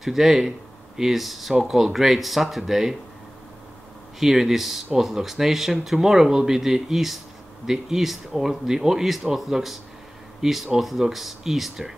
Today is so-called Great Saturday here in this Orthodox nation. Tomorrow will be the East the East or the East Orthodox East Orthodox Easter.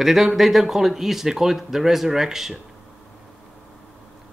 But they don't, they don't call it Easter, they call it the resurrection.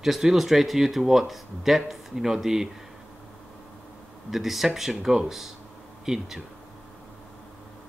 Just to illustrate to you to what depth, you know, the, the deception goes into.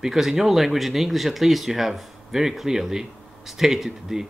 Because in your language, in English at least, you have very clearly stated the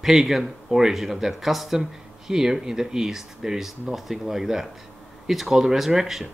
pagan origin of that custom. Here in the East, there is nothing like that. It's called the resurrection.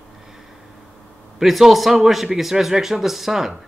But it's all sun worshipping, it's the resurrection of the sun.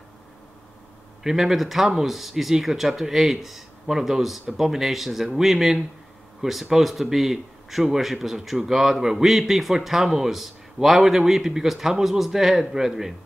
Remember the Tammuz, Ezekiel chapter 8, one of those abominations that women who are supposed to be true worshippers of true God were weeping for Tammuz. Why were they weeping? Because Tammuz was dead, brethren.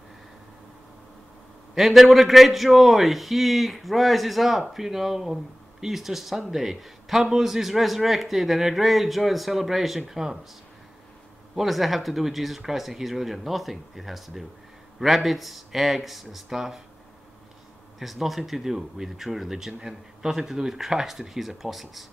And then what a great joy! He rises up, you know, on Easter Sunday. Tammuz is resurrected and a great joy and celebration comes. What does that have to do with Jesus Christ and his religion? Nothing it has to do. Rabbits, eggs, and stuff has nothing to do with the true religion and nothing to do with Christ and his apostles.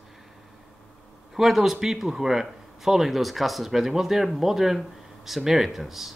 Who are those people who are following those customs, brethren? Well, they're modern Samaritans.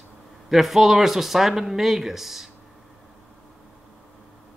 They're followers of Simon Magus,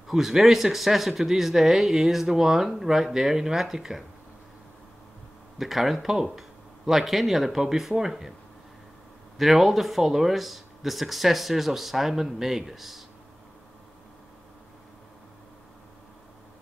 whose very successor to this day is the one right there in Vatican, the current Pope, like any other Pope before him. They're all the followers, the successors of Simon Magus.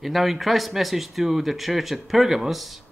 And now in Christ's message to the church at Pergamos,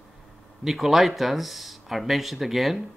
Nicolaitans are mentioned again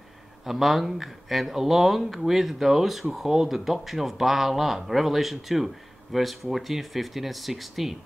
among and along with those who hold the doctrine of Balaam. Revelation 2, verse 14, 15, and 16.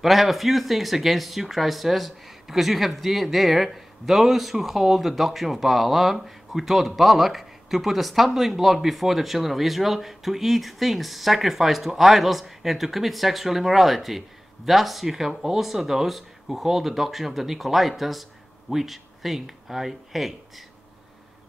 But I have a few things against you, Christ says, because you have there those who hold the doctrine of Balaam, who taught Balak to put a stumbling block before the children of Israel, to eat things sacrificed to idols, and to commit sexual immorality. Thus you have also those who hold the doctrine of the Nicolaitans, which thing I hate.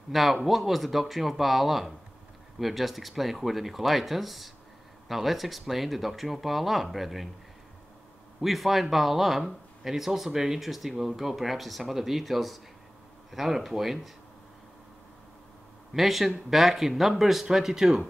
Now, what was the doctrine of Balaam? We have just explained who were the Nicolaitans. Now let's explain the doctrine of Balaam, brethren. We find Balaam, and it's also very interesting, we'll go perhaps in some other details at another point, mentioned back in Numbers 22.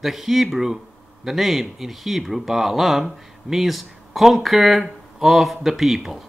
The Hebrew the name in Hebrew, Balaam, means conqueror of the people.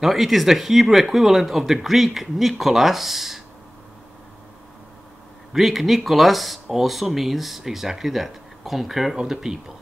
Now it is the Hebrew equivalent of the Greek Nicholas. Greek Nicholas also means exactly that, conqueror of the people.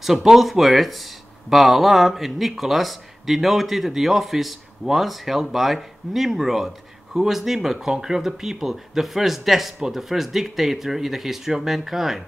So both words, Balaam and Nicholas, denoted the office once held by Nimrod, who was Nimrod, conqueror of the people, the first despot, the first dictator in the history of mankind,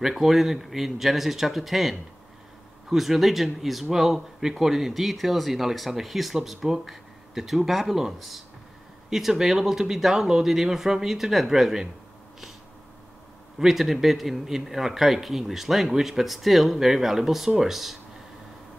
recorded in Genesis chapter 10, whose religion is well recorded in details in Alexander Hislop's book, the two Babylons. It's available to be downloaded even from internet, brethren. Written a bit in, in archaic English language, but still very valuable source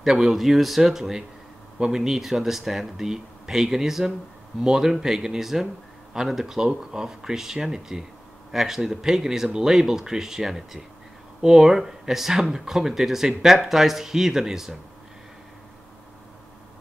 that we'll use certainly when we need to understand the paganism, modern paganism, under the cloak of Christianity. Actually, the paganism labeled Christianity. Or, as some commentators say, baptized heathenism.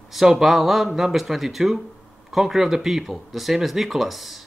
So, Balaam, Numbers 22, conqueror of the people, the same as Nicholas.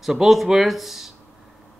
So, both words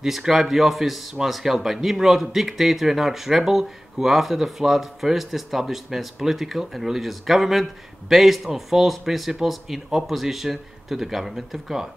describe the office once held by Nimrod, dictator and arch rebel, who after the flood first established man's political and religious government based on false principles in opposition to the government of God.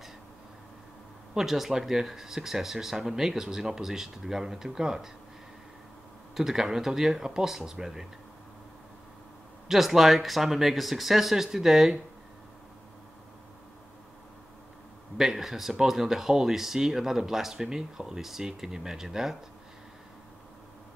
Well, just like their successor Simon Magus was in opposition to the government of God, to the government of the apostles, brethren. Just like Simon Magus' successors today, supposedly on the Holy See, another blasphemy, Holy See, can you imagine that?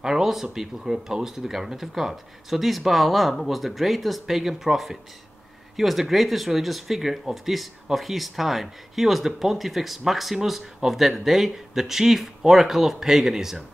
are also people who are opposed to the government of God. So this Balaam was the greatest pagan prophet. He was the greatest religious figure of this of his time. He was the Pontifex Maximus of that day, the chief oracle of paganism.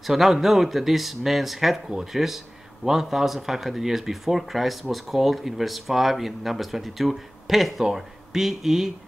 So now note that this man's headquarters, 1,500 years before Christ, was called in verse 5 in Numbers 22, Pethor, P-E-T-H-O-R,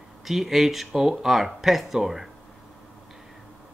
Pethor,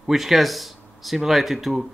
which has similarity to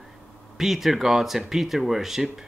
Peter gods and Peter worship.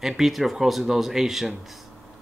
And Peter, of course, in those ancient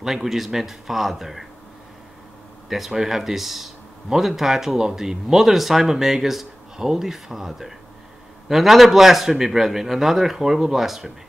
languages meant father. That's why you have this modern title of the modern Simon Magus, Holy Father. Now, Another blasphemy, brethren, another horrible blasphemy.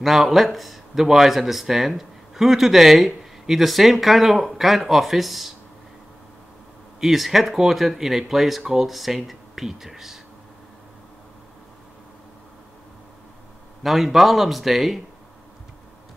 Now let the wise understand who today, in the same kind of kind office, is headquartered in a place called St. Peter's. Now, in Balaam's day,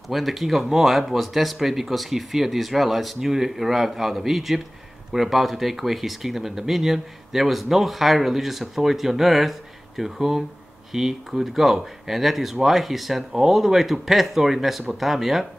when the king of Moab was desperate because he feared the Israelites newly arrived out of Egypt were about to take away his kingdom and dominion, there was no higher religious authority on earth to whom he could go. And that is why he sent all the way to Pethor in Mesopotamia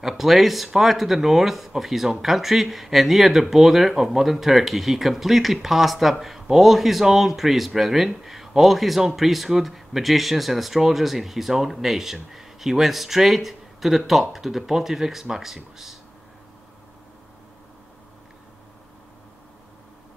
a place far to the north of his own country and near the border of modern Turkey. He completely passed up all his own priests, brethren, all his own priesthood, magicians, and astrologers in his own nation. He went straight to the top, to the Pontifex Maximus.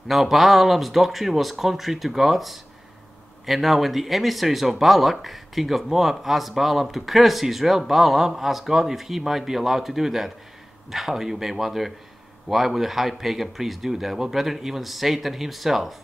Now Balaam's doctrine was contrary to God's, and now when the emissaries of Balak, king of Moab, asked Balaam to curse Israel, Balaam asked God if he might be allowed to do that. Now you may wonder, why would a high pagan priest do that? Well, brethren, even Satan himself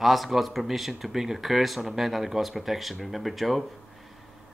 asked God's permission to bring a curse on a man under God's protection. Remember Job?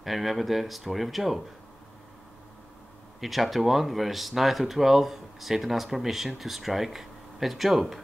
And remember the story of Job. In chapter 1, verse 9 through 12, Satan asked permission to strike at Job.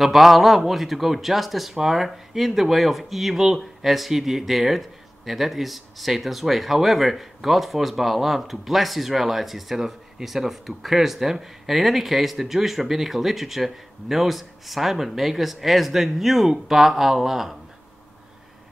Now Balaam wanted to go just as far in the way of evil as he dared, and that is Satan's way. However, God forced Balaam to bless Israelites instead of instead of to curse them. And in any case, the Jewish rabbinical literature knows Simon Magus as the new Balaam.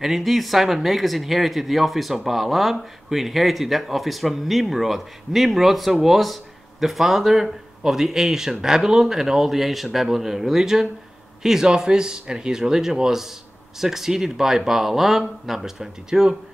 And indeed, Simon Magus inherited the office of Balaam, who inherited that office from Nimrod. Nimrod so was the founder of the ancient Babylon and all the ancient Babylonian religion. His office and his religion was succeeded by Balaam, Numbers 22,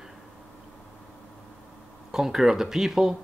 conqueror of the people,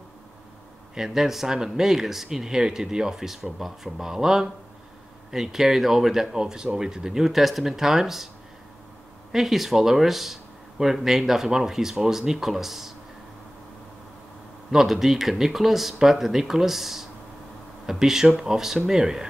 and then Simon Magus inherited the office from, ba from Balaam, and he carried over that office over to the New Testament times, and his followers were named after one of his followers, Nicholas. Not the deacon Nicholas, but the Nicholas, a bishop of Samaria.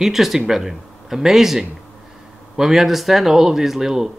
Interesting, brethren. Amazing. When we understand all of these little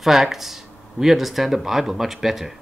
facts, we understand the Bible much better.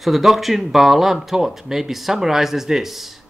So the doctrine Balaam taught may be summarized as this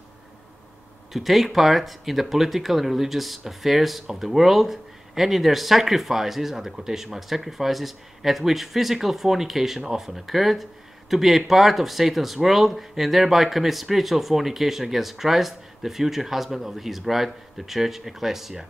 to take part in the political and religious affairs of the world and in their sacrifices, under quotation mark sacrifices, at which physical fornication often occurred, to be a part of Satan's world and thereby commit spiritual fornication against Christ the future husband of his bride, the church ecclesia.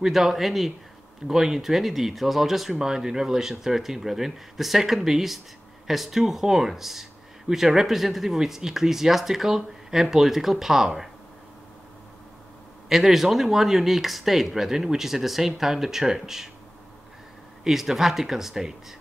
Without any going into any details, I'll just remind you in Revelation 13, brethren, the second beast has two horns, which are representative of its ecclesiastical and political power. And there is only one unique state, brethren, which is at the same time the church. Is the Vatican state.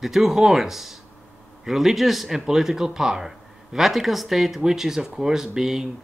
The two horns, religious and political power. Vatican state, which is of course being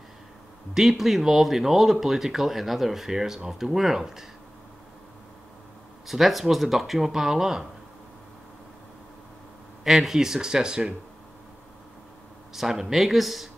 deeply involved in all the political and other affairs of the world. So that was the doctrine of Balaam. And his successor, Simon Magus,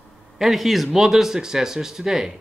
and his modern successors today.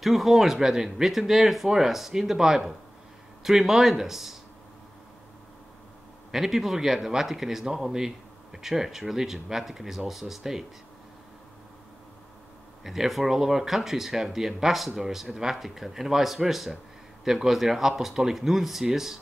Two horns, brethren, written there for us in the Bible to remind us. Many people forget the Vatican is not only a church, religion, Vatican is also a state. And therefore, all of our countries have the ambassadors at Vatican and vice versa. They've got their apostolic nuncios,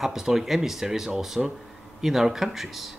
apostolic emissaries also in our countries.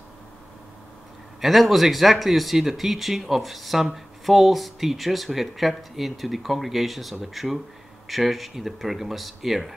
And that was exactly, you see, the teaching of some false teachers who had crept into the congregations of the true church in the Pergamos era.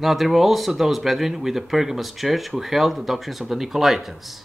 Now, there were also those brethren with the Pergamos church who held the doctrines of the Nicolaitans.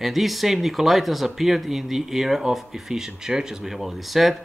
And these same Nicolaitans appeared in the era of Ephesian church, as we have already said.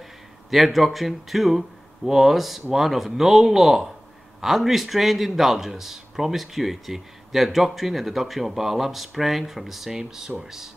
Their doctrine, too, was one of no law, unrestrained indulgence, promiscuity, their doctrine and the doctrine of Balaam sprang from the same source.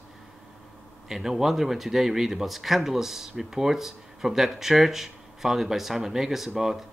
And no wonder when today you read about scandalous reports from that church founded by Simon Magus about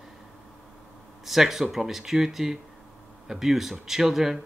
sexual promiscuity, abuse of children,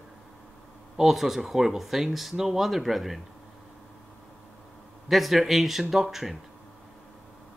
all sorts of horrible things. No wonder, brethren. That's their ancient doctrine.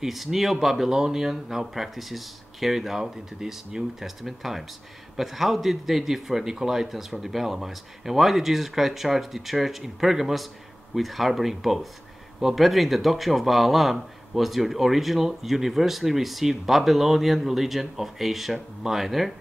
It's Neo Babylonian now practices carried out into these New Testament times. But how did they differ, Nicolaitans from the Balaamites? And why did Jesus Christ charge the church in Pergamos with harboring both? Well, brethren, the doctrine of Balaam was the original universally received Babylonian religion of Asia Minor,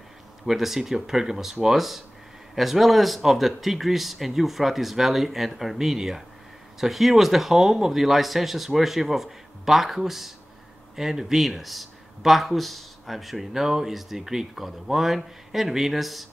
where the city of Pergamos was, as well as of the Tigris and Euphrates Valley and Armenia. So here was the home of the licentious worship of Bacchus and Venus. Bacchus I'm sure you know, is the Greek god of wine, and Venus,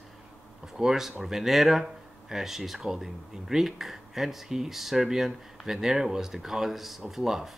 of course, or Venera, as she's called in, in Greek, and he, Serbian, Venera was the goddess of love.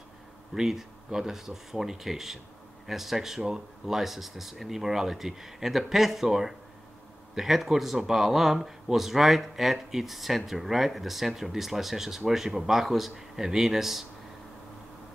Read goddess of fornication and sexual licentiousness and immorality. And the Pethor, the headquarters of Balaam, was right at its center, right at the center of this licentious worship of Bacchus and Venus.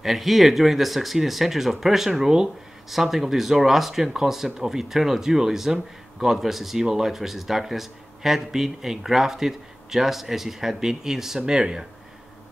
And here, during the succeeding centuries of Persian rule, something of the Zoroastrian concept of eternal dualism, God versus evil, light versus darkness, had been engrafted just as it had been in Samaria.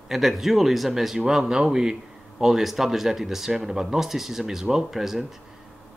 And that dualism, as you well know, we already established that in the sermon about Gnosticism, is well present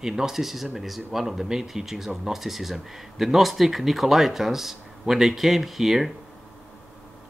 in Gnosticism and is one of the main teachings of Gnosticism. The Gnostic Nicolaitans, when they came here,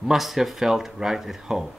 must have felt right at home.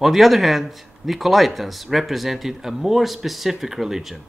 On the other hand, Nicolaitans represented a more specific religion,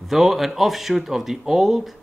though an offshoot of the old,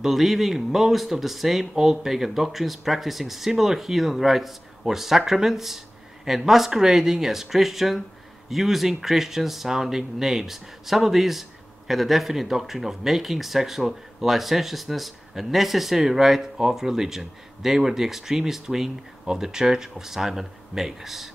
believing most of the same old pagan doctrines, practicing similar heathen rites or sacraments, and masquerading as Christian, using Christian sounding names. Some of these had a definite doctrine of making sexual licentiousness a necessary rite of religion. They were the extremist wing of the Church of Simon Magus.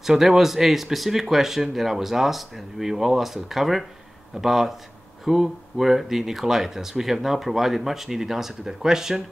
So there was a specific question that I was asked, and we were all asked to cover about who were the Nicolaitans. We have now provided much needed answer to that question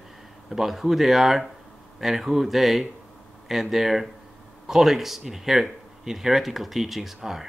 about who they are and who they and their colleagues in, her in heretical teachings are.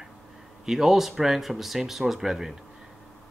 It all sprang from the same source, brethren.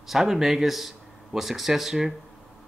Simon Magus was successor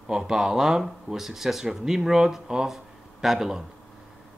of Balaam, who was successor of Nimrod of Babylon.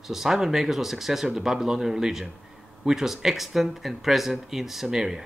So Simon Magus was successor of the Babylonian religion which was extant and present in Samaria,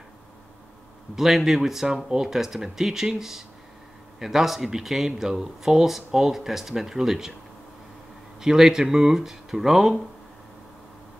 blended with some Old Testament teachings, and thus it became the false Old Testament religion. He later moved to Rome,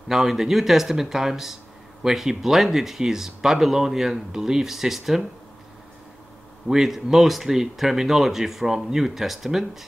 now in the New Testament times, where he blended his Babylonian belief system with mostly terminology from New Testament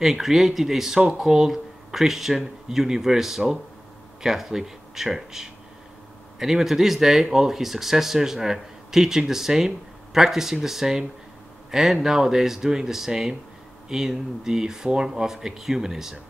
and created a so-called Christian universal Catholic Church. And even to this day, all of his successors are teaching the same, practicing the same, and nowadays doing the same in the form of ecumenism.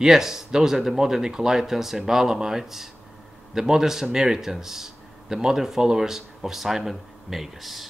Yes, those are the modern Nicolaitans and Balaamites, the modern Samaritans, the modern followers of Simon Magus.